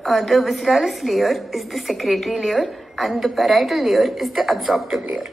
Uh, the visceralis layer is the secretory layer and the parietal layer is the absorptive layer.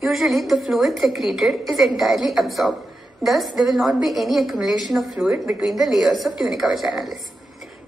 Usually the fluid secreted is entirely absorbed. Thus, there will not be any accumulation of fluid between the layers of tunica vaginalis.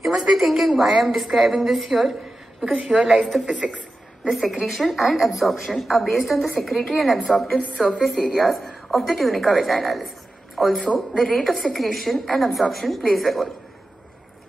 You must be thinking why I am describing this here because here lies the physics. The secretion and absorption are based on the secretory and absorptive surface areas of the tunica vaginalis. Also, the rate of secretion and absorption plays a role.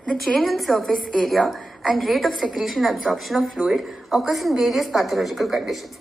The change in surface area and rate of secretion and absorption of fluid occurs in various pathological conditions.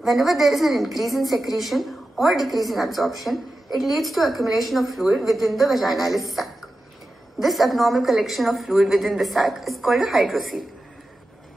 Whenever there is an increase in secretion or decrease in absorption, it leads to accumulation of fluid within the vaginalis sac. This abnormal collection of fluid within the sac is called a hydrocele.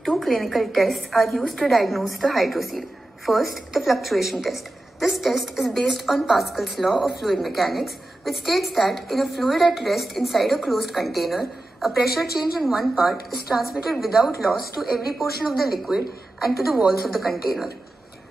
Two clinical tests are used to diagnose the hydrocele. First, the fluctuation test. This test is based on Pascal's law of fluid mechanics, which states that in a fluid at rest inside a closed container, a pressure change in one part is transmitted without loss to every portion of the liquid and to the walls of the container.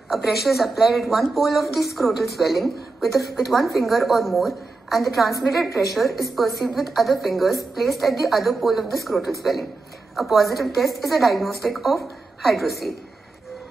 A pressure is applied at one pole of the scrotal swelling with, a, with one finger or more and the transmitted pressure is perceived with other fingers placed at the other pole of the scrotal swelling. A positive test is a diagnostic of hydrocele.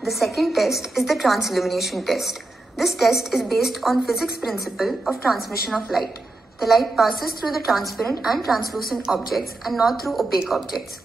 The second test is the transillumination test. This test is based on physics principle of transmission of light. The light passes through the transparent and translucent objects and not through opaque objects.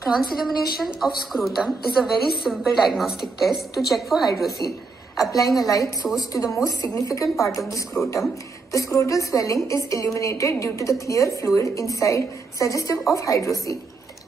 Transillumination of scrotum is a very simple diagnostic test to check for hydrocele. Applying a light source to the most significant part of the scrotum, the scrotal swelling is illuminated due to the clear fluid inside suggestive of hydrocele.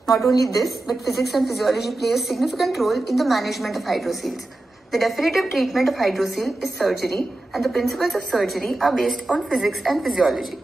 Not only this, but physics and physiology play a significant role in the management of hydroceles. The definitive treatment of hydrocele is surgery and the principles of surgery are based on physics and physiology.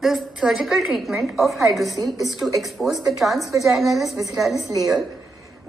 The surgical treatment of hydrocele is to expose the transvaginalis visceralis layer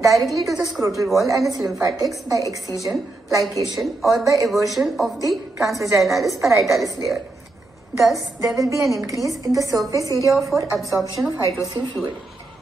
directly to the scrotal wall and its lymphatics by excision, plication or by eversion of the transvaginalis parietalis layer. Thus, there will be an increase in the surface area for absorption of hydrocele fluid.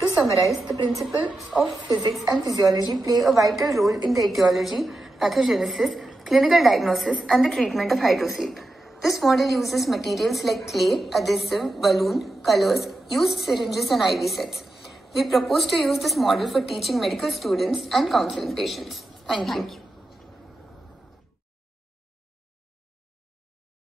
To summarize, the principles of physics and physiology play a vital role in the etiology, pathogenesis, clinical diagnosis and the treatment of hydrocele. This model uses materials like clay, adhesive, balloon, colors, used syringes and IV sets. We propose to use this model for teaching medical students and counseling patients. Thank, Thank you. you.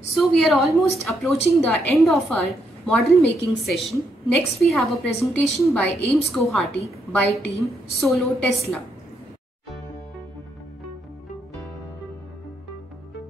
So we are almost approaching the end of our model making session. Next we have a presentation by AIIMS Guwahati by team Solo Tesla.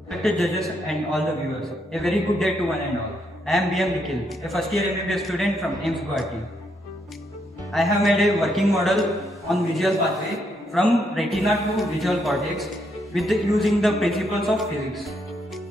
Respected judges and all the viewers, a very good day to one and all. I am BM Nikhil, a first year MBBS student from AIIMS Guwahati. I have made a working model on visual pathway from retina to visual cortex with the, using the principles of physics.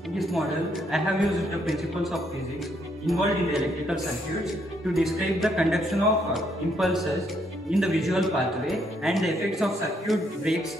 In this model, I have used the principles of physics involved in the electrical circuits to describe the conduction of uh, impulses in the visual pathway and the effects of circuit breaks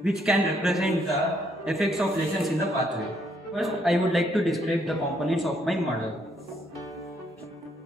which can represent the effects of lesions in the pathway. First, I would like to describe the components of my model.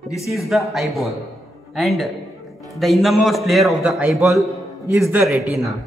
This is the eyeball and the innermost layer of the eyeball is the retina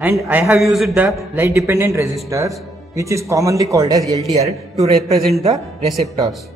and I have used the light dependent resistors which is commonly called as LDR to represent the receptors.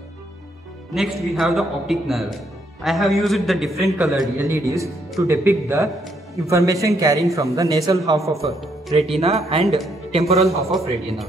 Next we have the optic nerve. I have used the different colored LEDs to depict the information carrying from the nasal half of a retina and temporal half of retina.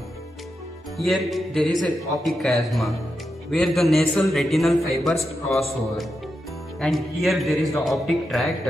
Here there is an optic chiasma where the nasal retinal fibers cross over and here there is the optic tract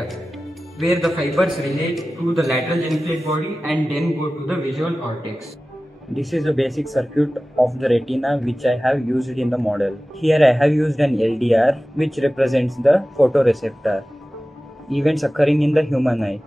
where the fibers relate to the lateral geniculate body and then go to the visual cortex. This is the basic circuit of the retina which I have used in the model. Here I have used an LDR which represents the photoreceptor. Events occurring in the human eye.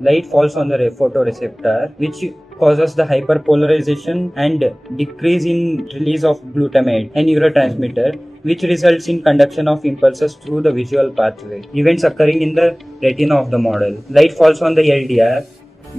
Light falls on the photoreceptor which causes the hyperpolarization and decrease in release of glutamate, a neurotransmitter which results in conduction of impulses through the visual pathway. Events occurring in the retina of the model. Light falls on the LDR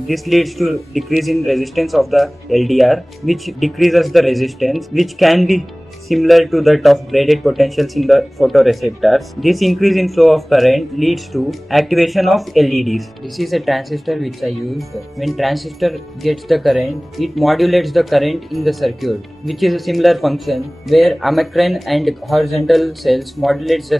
this leads to decrease in resistance of the LDR which decreases the resistance which can be similar to that of graded potentials in the photoreceptors. This increase in flow of current leads to activation of LEDs. This is a transistor which I used. When transistor gets the current, it modulates the current in the circuit which is a similar function where amacrine and horizontal cells modulates the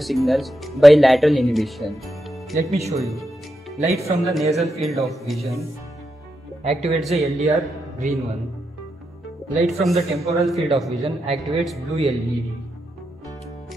signals by lateral inhibition. Let me show you. Light from the nasal field of vision activates the LDR green one. Light from the temporal field of vision activates blue LED.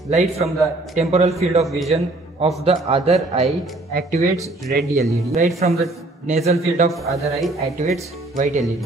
Light from the temporal field of vision of the other eye activates red LED. Light from the nasal field of other eye activates white LED.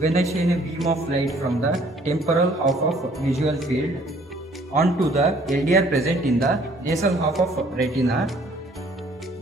When I shine a beam of light from the temporal half of visual field onto the LDR present in the nasal half of retina,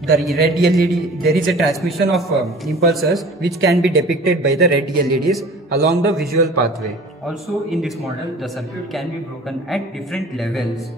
the red LED, there is a transmission of um, impulses which can be depicted by the red LEDs along the visual pathway. Also in this model, the circuit can be broken at different levels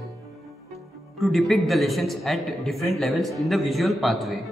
to depict the lesions at different levels in the visual pathway.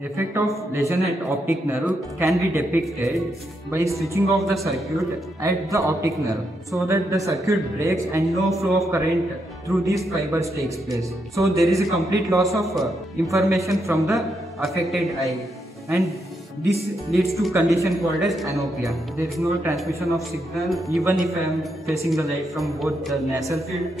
Effect of lesion at optic nerve can be depicted by switching off the circuit at the optic nerve so that the circuit breaks and no flow of current through these fibers takes place. So there is a complete loss of uh, information from the affected eye and this leads to condition called as anopia. There is no transmission of signal even if I am facing the light from both the nasal field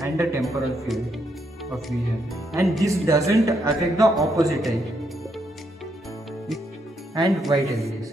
and the temporal field of vision. And this doesn't affect the opposite eye and white LEDs.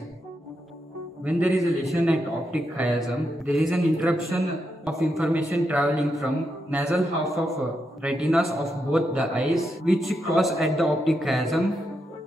When there is a lesion at optic chiasm, there is an interruption of information traveling from nasal half of uh, retinas of both the eyes which cross at the optic chiasm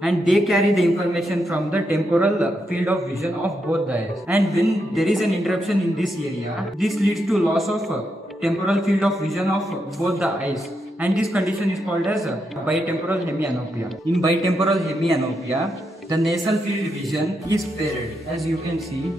and they carry the information from the temporal field of vision of both the eyes. And when there is an interruption in this area, this leads to loss of uh, temporal field of vision of both the eyes and this condition is called as uh, bitemporal hemianopia. In bitemporal hemianopia, the nasal field vision is paired as you can see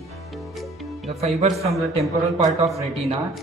the fibers from the temporal part of retina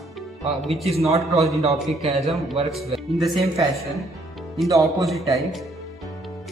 uh, which is not crossed in the optic chiasm works well. In the same fashion, in the opposite eye,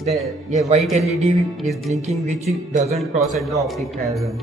the a white LED is blinking which doesn't cross at the optic chiasm.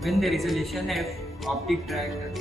When there is a lesion of optic tract,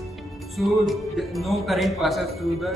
so no current passes through the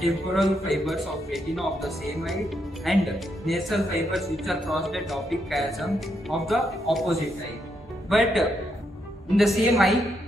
temporal fibers of retina of the same eye and nasal fibers which are crossed at optic chiasm of the opposite eye. But in the same eye,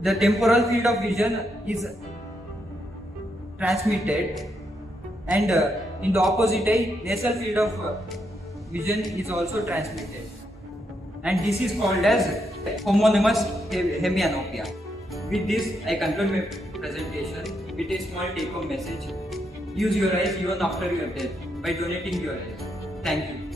the temporal field of vision is transmitted and uh, in the opposite eye nasal field of uh, vision is also transmitted and this is called as homonymous hemianopia. With this I conclude my presentation with a small take home message. Use your eyes even after your death by donating your eyes. Thank you.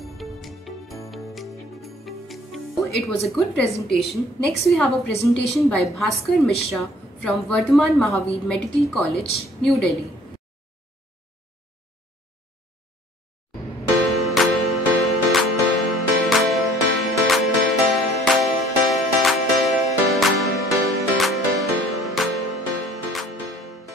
It was a good presentation. Next we have a presentation by Bhaskar Mishra from Vardhaman Mahavir Medical College, New Delhi.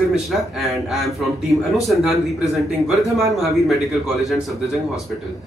Bhaskar Mishra and I am from team Anusandhan representing Vardhaman Mahavir Medical College and Safdarjung Hospital.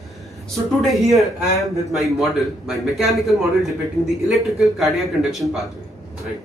So today here I am with my model, my mechanical model depicting the electrical cardiac conduction pathway. Right.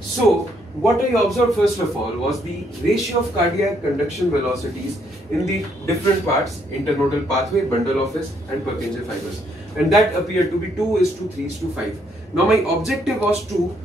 So what I observed first of all was the ratio of cardiac conduction velocities in the different parts, internodal pathway, bundle of His and Purkinje fibers. And that appeared to be 2 is to 3 is to 5. Now my objective was to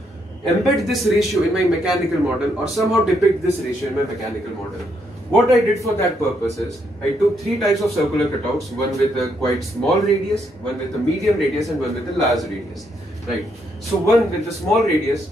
embed this ratio in my mechanical model or somehow depict this ratio in my mechanical model. What I did for that purpose is, I took three types of circular cutouts, one with a quite small radius, one with a medium radius and one with a large radius. Right. So one with the small radius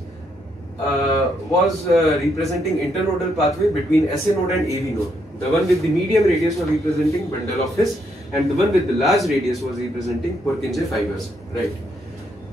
uh, was uh, representing internodal pathway between SA node and AV node. The one with the medium radius was representing bundle of His and the one with the large radius was representing Purkinje fibers. Right.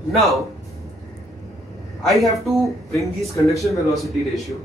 Now, I have to bring this conduction velocity ratio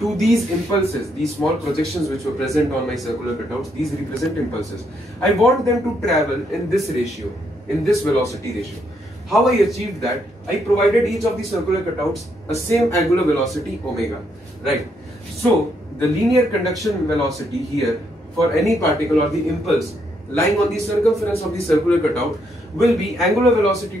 to these impulses, these small projections which were present on my circular cutouts, these represent impulses. I want them to travel in this ratio, in this velocity ratio. How I achieved that? I provided each of the circular cutouts a same angular velocity omega, right? So the linear conduction velocity here for any particle or the impulse lying on the circumference of the circular cutout will be angular velocity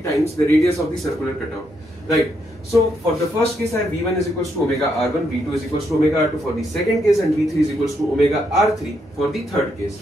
times the radius of the circular cutout, right? So for the first case I have V1 is equals to omega R1, V2 is equals to omega R2 for the second case and V3 is equals to omega R3 for the third case.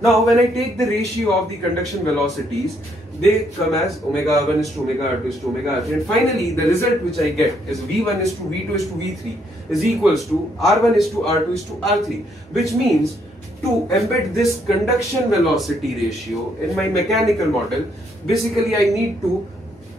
Now when I take the ratio of the conduction velocities, they come as omega R1 is to omega R2 is to omega R3 and finally the result which I get is V1 is to V2 is to V3 is equals to R1 is to R2 is to R3 which means to embed this conduction velocity ratio in my mechanical model basically I need to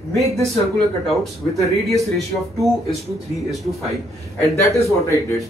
make the circular cutouts with a radius ratio of 2 is to 3 is to 5 and that is what I did.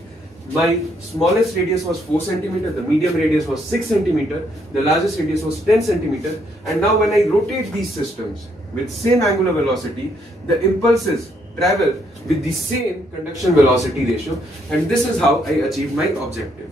My smallest radius was 4 centimeter, the medium radius was 6 centimeter, the largest radius was 10 centimeter and now when I rotate these systems with same angular velocity, the impulses travel with the same conduction velocity ratio and this is how I achieved my objective.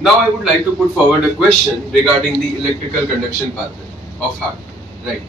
Now I would like to put forward a question regarding the electrical conduction pathway of heart. Right.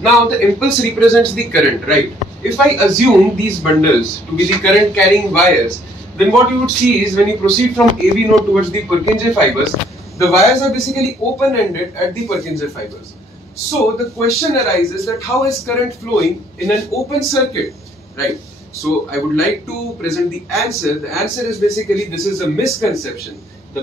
Now the impulse represents the current, right? If I assume these bundles to be the current carrying wires, then what you would see is when you proceed from AV node towards the Purkinje fibers, the wires are basically open-ended at the Purkinje fibers. So the question arises that how is current flowing in an open circuit, right? So I would like to present the answer. The answer is basically this is a misconception. The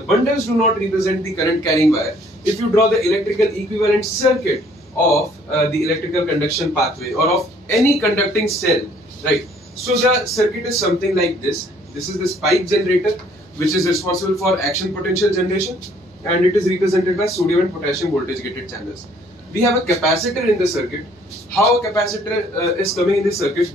bundles do not represent the current carrying wire. If you draw the electrical equivalent circuit of uh, the electrical conduction pathway or of any conducting cell, right? So the circuit is something like this. This is the spike generator which is responsible for action potential generation and it is represented by sodium and potassium voltage gated channels. We have a capacitor in the circuit. How a capacitor uh, is coming in the circuit,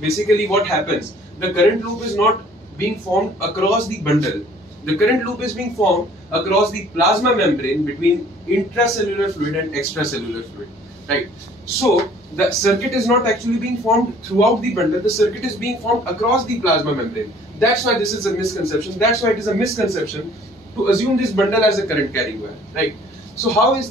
basically what happens, the current loop is not being formed across the bundle. The current loop is being formed across the plasma membrane between intracellular fluid and extracellular fluid right? So the circuit is not actually being formed throughout the bundle, the circuit is being formed across the plasma membrane. That's why this is a misconception, that's why it is a misconception to assume this bundle as a current carrying wire, right? So how is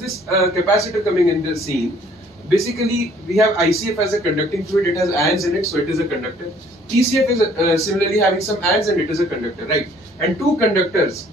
this uh, capacitor coming in the scene? Basically, we have ICF as a conducting fluid, it has ions in it, so it is a conductor. ECF is uh, similarly having some ions and it is a conductor, right? And two conductors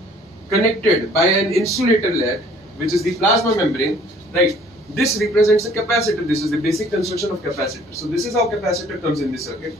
connected by an insulator layer, which is the plasma membrane, right? This represents a capacitor. This is the basic construction of capacitor. So this is how capacitor comes in the circuit.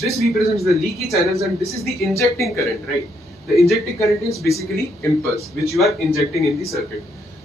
This represents the leaky channels and this is the injecting current, right? The injecting current is basically impulse, which you are injecting in the circuit.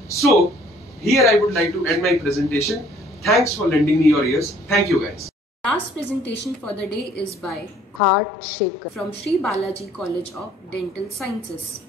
So here I would like to end my presentation. Thanks for lending me your ears. Thank you guys. Last presentation for the day is by Heart Shaker from Sri Balaji College of Dental Sciences.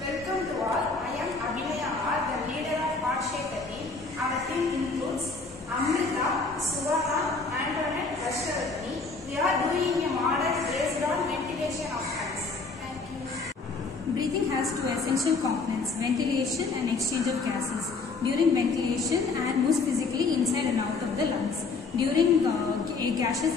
Welcome to all. I am Abhinaya R, the leader of Heart Shaker team. Our team includes Amrita, Suvana, Antoinette, Rashtavatni. We are doing a model based on ventilation of hands. Thank you. Breathing has two essential components, ventilation and exchange of gases. During ventilation, air moves physically inside and out of the lungs. During uh, a gaseous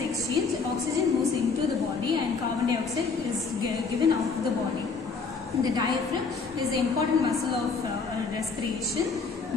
exchange, oxygen moves into the body and carbon dioxide is given out of the body. The diaphragm is the important muscle of uh, respiration.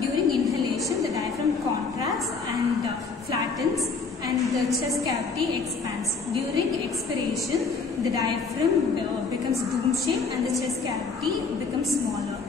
During inhalation, the diaphragm contracts and uh, flattens and the chest cavity expands. During expiration, the diaphragm uh, becomes dome shaped and the chest cavity becomes smaller.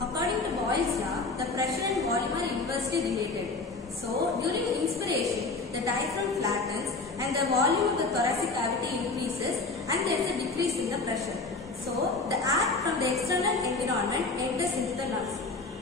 According to Boyle's law, the pressure and volume are inversely related. So, during inspiration, the diaphragm flattens and the volume of the thoracic cavity increases and there is a decrease in the pressure. So, the air from the external environment enters into the lungs.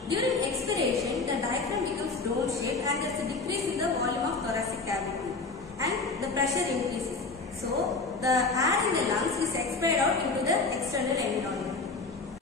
During expiration, the diaphragm becomes dome shaped and there is a decrease in the volume of thoracic cavity and the pressure increases. So, the air in the lungs is expired out into the external environment.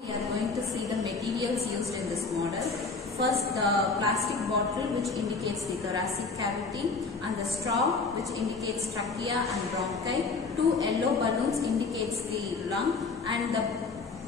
We are going to see the materials used in this model. First, the plastic bottle which indicates the thoracic cavity and the straw which indicates trachea and bronchi. Two yellow balloons indicates the lung and the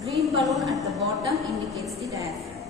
green balloon at the bottom indicates the diaphragm.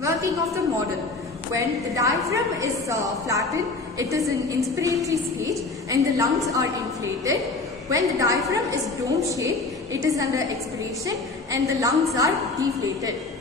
Working of the model. When the diaphragm is uh, flattened, it is in inspiratory stage and the lungs are inflated. When the diaphragm is dome shaped, it is under expiration and the lungs are deflated.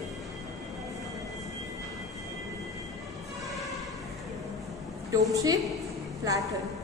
Dome shape, flattened.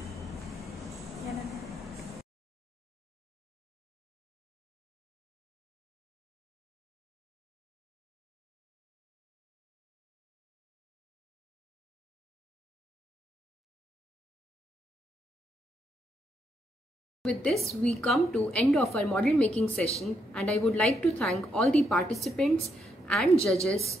With this, we come to end of our model making session and I would like to thank all the participants and judges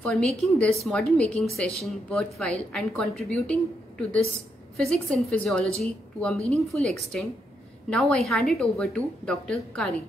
for making this model making session worthwhile and contributing to this physics and physiology to a meaningful extent. Now I hand it over to Dr. Kari.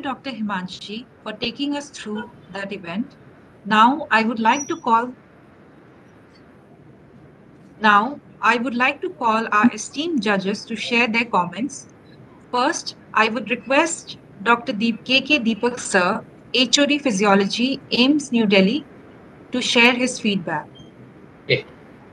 Dr. Himanshi, for taking us through that event. Now, I would like to call now, I would like to call our esteemed judges to share their comments. First, I would request Dr. Deep KK Deepak Sir, HOD Physiology, AIIMS New Delhi, to share his feedback. Okay.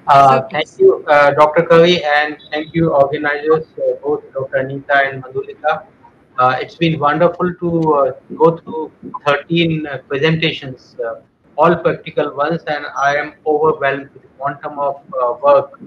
Uh, thank you, uh, Dr. Kavi, and thank you, organizers, uh, both Dr. Anita and Madhulika. Uh, it's been wonderful to uh, go through 13 uh, presentations, uh, all practical ones, and I am overwhelmed with the quantum of uh, work,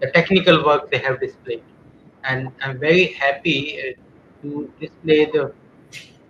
the technical work they have displayed. And I'm very happy uh, to display the,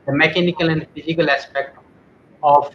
the mechanical and physical aspect of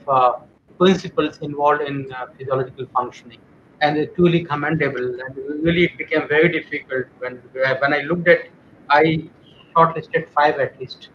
principles involved in physiological functioning. And it's truly commendable, and really it became very difficult when when I looked at I shortlisted five at least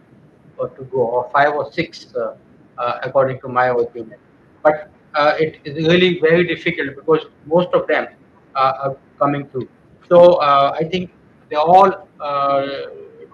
or to go, or five or six uh, uh, according to my opinion. But uh, it is really very difficult because most of them are coming through. So I think they all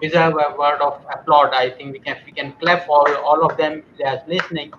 deserve a word of applaud. I think we can we can clap for all of them. Are listening,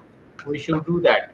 we should do that.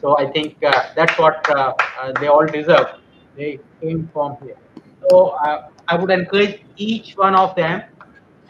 So I think uh, that's what uh, uh, they all deserve. They came from here. So I would encourage each one of them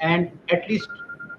and at least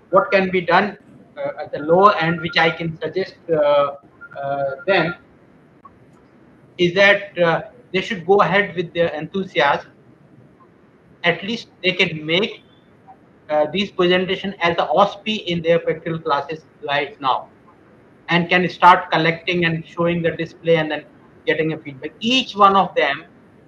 what can be done uh, at the lower end, which I can suggest uh, uh, them, is that they should go ahead with their enthusiasm. At least they can make uh, these presentation as the OSPE in their practical classes right now and can start collecting and showing the display and then getting a feedback. Each one of them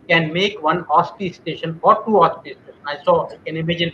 can make one OSPE station or two OSPE stations. I saw, I can imagine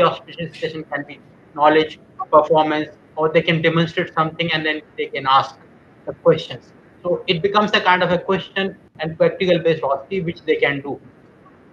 auspicious station can be knowledge, performance, or they can demonstrate something and then they can ask the questions. So it becomes a kind of a question and practical based OSCE which they can do.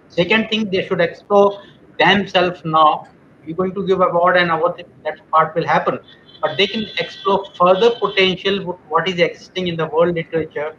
Second thing, they should explore themselves now. We're going to give a award and award that part will happen. But they can explore further potential what is existing in the world literature,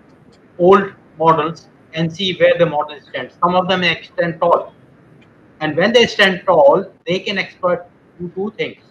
old models, and see where the model stands. Some of them extend tall. And when they stand tall, they can exploit do two things.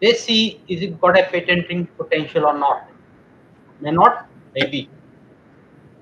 They see is it got a patenting potential or not. May not, maybe.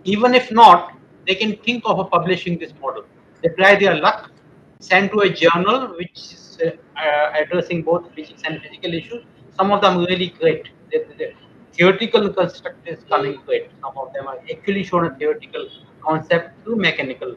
Even if not, they can think of publishing this model. They try their luck, send to a journal which is uh, addressing both physics and physical issues, some of them really great. The, the theoretical construct is coming great. Some of them are actually shown a theoretical concept through mechanical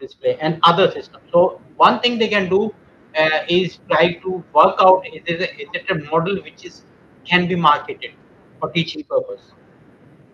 display and other systems. So one thing they can do uh, is try to work out is it, a, is it a model which is can be marketed for teaching purpose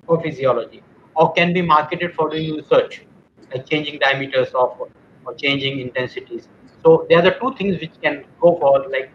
for physiology or can be marketed for doing research like changing diameters of or changing intensities. So there are the two things which can go for like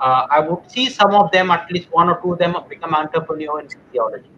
uh, I would see some of them, at least one or two of them, become entrepreneur in physiology.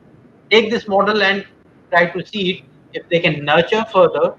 Take this model and try to see if they can nurture further,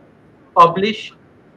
publish,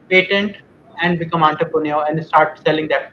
patent, and become entrepreneur and start selling that.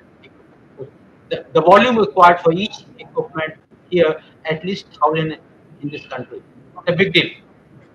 The, the volume required for each equipment here, at least thousand in this country. A big deal.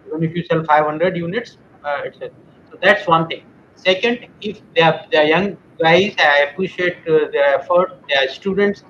Even if you sell 500 units, uh, it's a, so that's one thing. Second, if they are, they are young guys, I appreciate uh, their effort, they are students,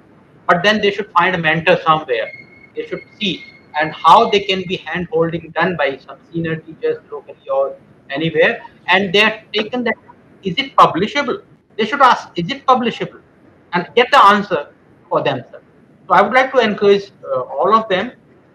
but then they should find a mentor somewhere. They should see and how they can be hand holding done by some senior teachers locally or anywhere. And they are taken that, is it publishable? They should ask, is it publishable? And get the answer for themselves. So I would like to encourage uh, all of them.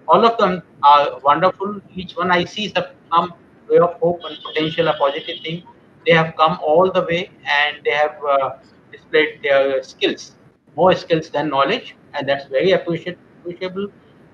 All of them are wonderful. Each one I see some way of hope and potential, a positive thing they have come all the way and they have uh, displayed their skills, more skills than knowledge, and that's very appreciable.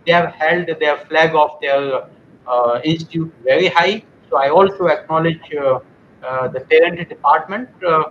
They have held their flag of their uh, institute very high. So I also acknowledge uh, uh the parent department uh,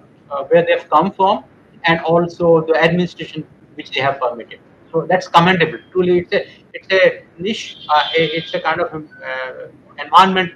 where they've come from, and also the administration which they have permitted. So that's commendable. Truly, it's a it's a niche. it's a kind of environment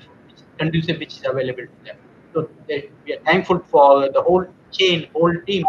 conducive which is available to them. So they, we are thankful for the whole chain, whole team,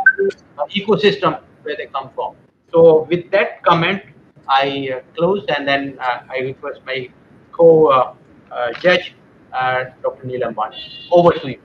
uh, ecosystem where they come from. So with that comment, I uh, close and then uh, I request my co-judge, uh, Dr. Neelam Vani. Over to you.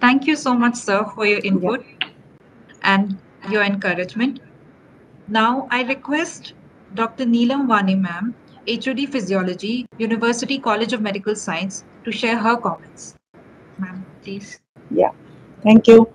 Thank you so much, sir, for your input yeah. and your encouragement. Now I request Dr. Neelam Vani ma'am, HOD Physiology, University College of Medical Science, to share her comments. Ma'am, please. Yeah, thank you.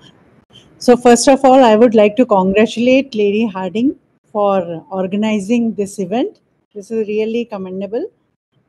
So first of all, I would like to congratulate Lady Hardinge for organizing this event. This is really commendable.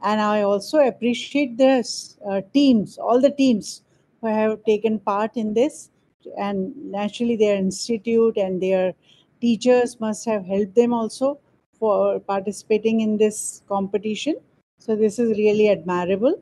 And I also appreciate the uh, teams, all the teams who have taken part in this. And naturally, their institute and their teachers must have helped them also for participating in this competition. So this is really admirable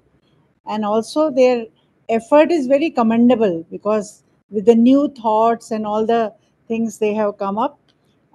and also their effort is very commendable because with the new thoughts and all the things they have come up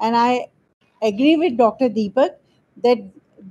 and i agree with dr deepak that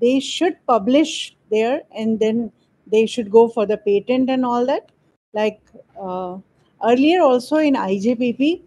they should publish there and then they should go for the patent and all that like uh, earlier also in ijpp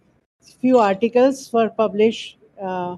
few articles were published uh,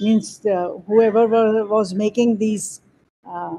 means uh, whoever was making these uh,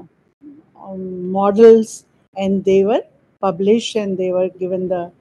um, models and they were published and they were given the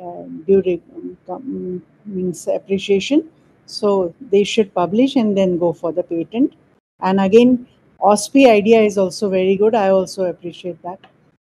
uh, due um, means appreciation. So they should publish and then go for the patent. And again, OSPE idea is also very good. I also appreciate that.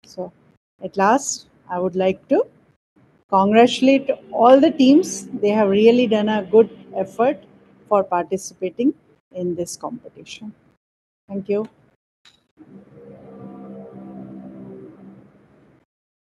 So at last, I would like to congratulate all the teams. They have really done a good effort for participating in this competition. Thank you.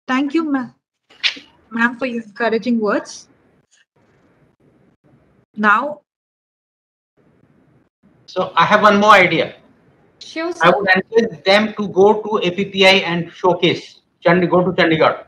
Thank you, ma'am, ma for your encouraging words. Now. So I have one more idea. Sure, I would encourage them to go to APPI and showcase, Chandi, go to Chandigarh.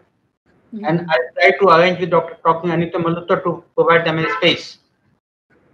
Mm -hmm. And I try to arrange with Dr. Talking Anita Malhotra to provide them a space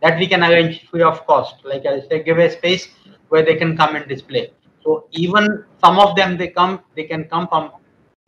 that we can arrange free of cost. Like I say, give a space where they can come and display. So even some of them, they come, they can come from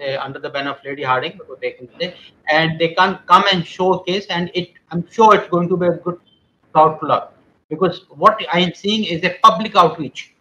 uh, under the banner of Lady Hardinge, they can say, and they can come and showcase, and it I'm sure it's going to be a good crowd because what I am seeing is a public outreach.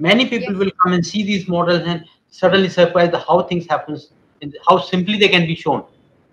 Many people will come and see these models and suddenly surprised how things happens, how simply they can be shown.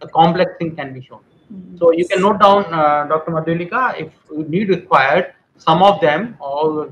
A complex thing can be shown. Mm -hmm. So you can note down, uh, Dr. Madhulika, if you need required, some of them, or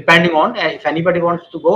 depending on uh, if anybody wants to go,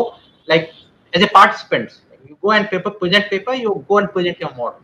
like as a participant, you go and paper present paper, you go and present your model.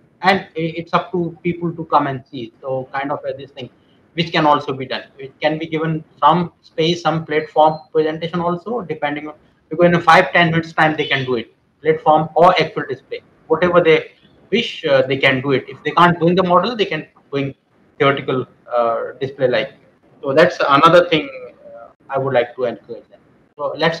And it's up to people to come and see. So kind of this thing. Which can also be done. It can be given some space, some platform presentation also, depending on because in five ten minutes time they can do it. Platform or actual display, whatever they wish, uh, they can do it. If they can't doing the model, they can doing theoretical uh, display like. So that's another thing uh, I would like to encourage them. So let's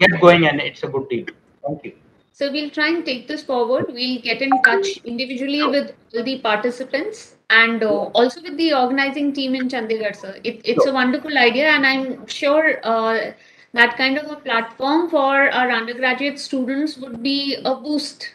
get going, and it's a good deal. Thank you. So we'll try and take this forward. We'll get in touch individually with all the participants and uh, also with the organizing team in Chandigarh, sir. It, it's a wonderful idea, and I'm sure uh, that kind of a platform for our undergraduate students would be a boost,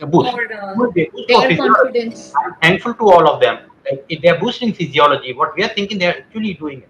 A boost. for uh, Would be a boost for their confidence. I'm thankful to all of them. Like if they are boosting physiology, what we are thinking, they are actually doing it.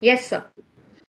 Yes, sir.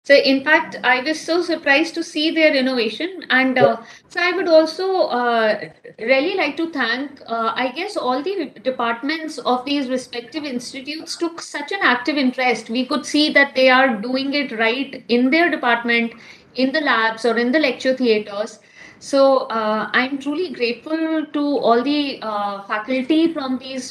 So, in fact, I was so surprised to see their innovation, and uh, so I would also uh, really like to thank. Uh, I guess all the departments of these respective institutes took such an active interest. We could see that they are doing it right in their department, in the labs, or in the lecture theaters. So uh, I'm truly grateful to all the uh, faculty from these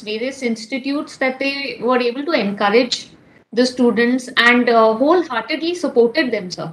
various institutes that they were able to encourage the students and uh, wholeheartedly supported them, sir.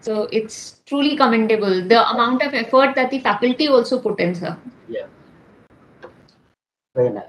So it's truly commendable the amount of effort that the faculty also put in, sir. Yeah. Very nice.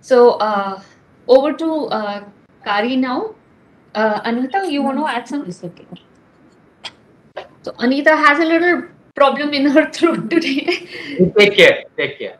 So uh, over to uh, Kari now. Uh, Anita, you want to add something? Okay. So Anita has a little problem in her throat today. Take care. Take care.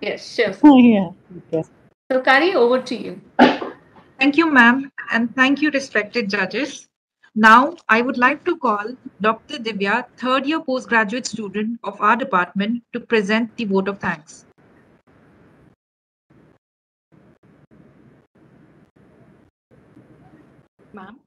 yes, sure. yeah. Okay. So Kari, over to you. Thank you, ma'am, and thank you, respected judges. Now, I would like to call Dr. Divya, third year postgraduate student of our department, to present the vote of thanks. Ma'am,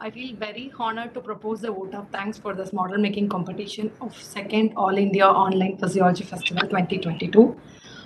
I feel very honored to propose the vote of thanks for this model making competition of second All India Online Physiology Festival 2022.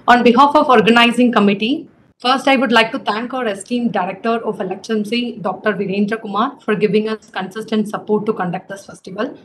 On behalf of organizing committee, first I would like to thank our esteemed director of LHMC, Dr. Virendra Kumar, for giving us consistent support to conduct this festival.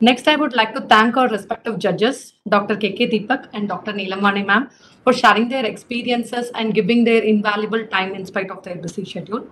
Next, I would like to thank our respective judges, Dr. KK Deepak and Dr. Neelamani ma'am, for sharing their experiences and giving their invaluable time in spite of their busy schedule.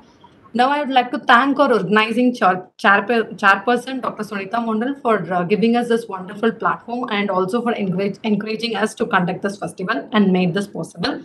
Now, I would like to thank our organizing chair, chairper- chairperson, Dr. Sunita Mondal, for uh, giving us this wonderful platform and also for encourage, encouraging us to conduct this festival and made this possible.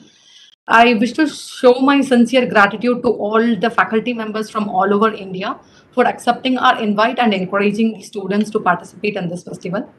I wish to show my sincere gratitude to all the faculty members from all over India for accepting our invite and encouraging students to participate in this festival.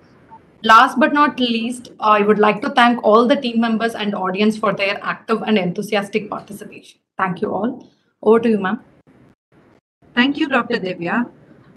Last but not least, I would like to thank all the team members and audience for their active and enthusiastic participation. Thank you all. Over to you, ma'am. Thank you, Dr. Divya.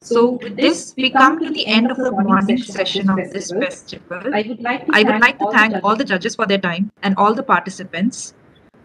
So with this, we come to the end of the morning session of this festival. I would like to, I would like to thank all the judges for their time and all the participants.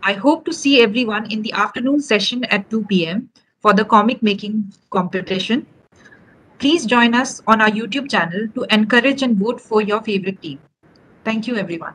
I hope to see everyone in the afternoon session at 2 p.m. for the comic making competition. Please join us on our YouTube channel to encourage and vote for your favorite team. Thank you, everyone.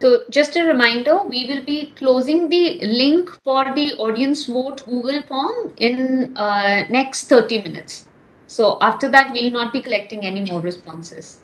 So just a reminder, we will be closing the link for the audience vote Google form in uh, next 30 minutes. So after that, we'll not be collecting any more responses.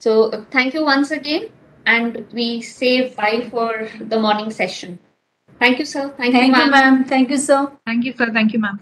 So thank you once again, and we say bye for the morning session. Thank you, sir. Thank, Thank you, you, ma'am. ma'am. Thank you, sir. Thank you, sir. Thank you, ma'am.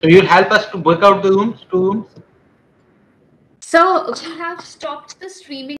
So you'll help us to book out the rooms, two rooms. So we have stopped the streaming.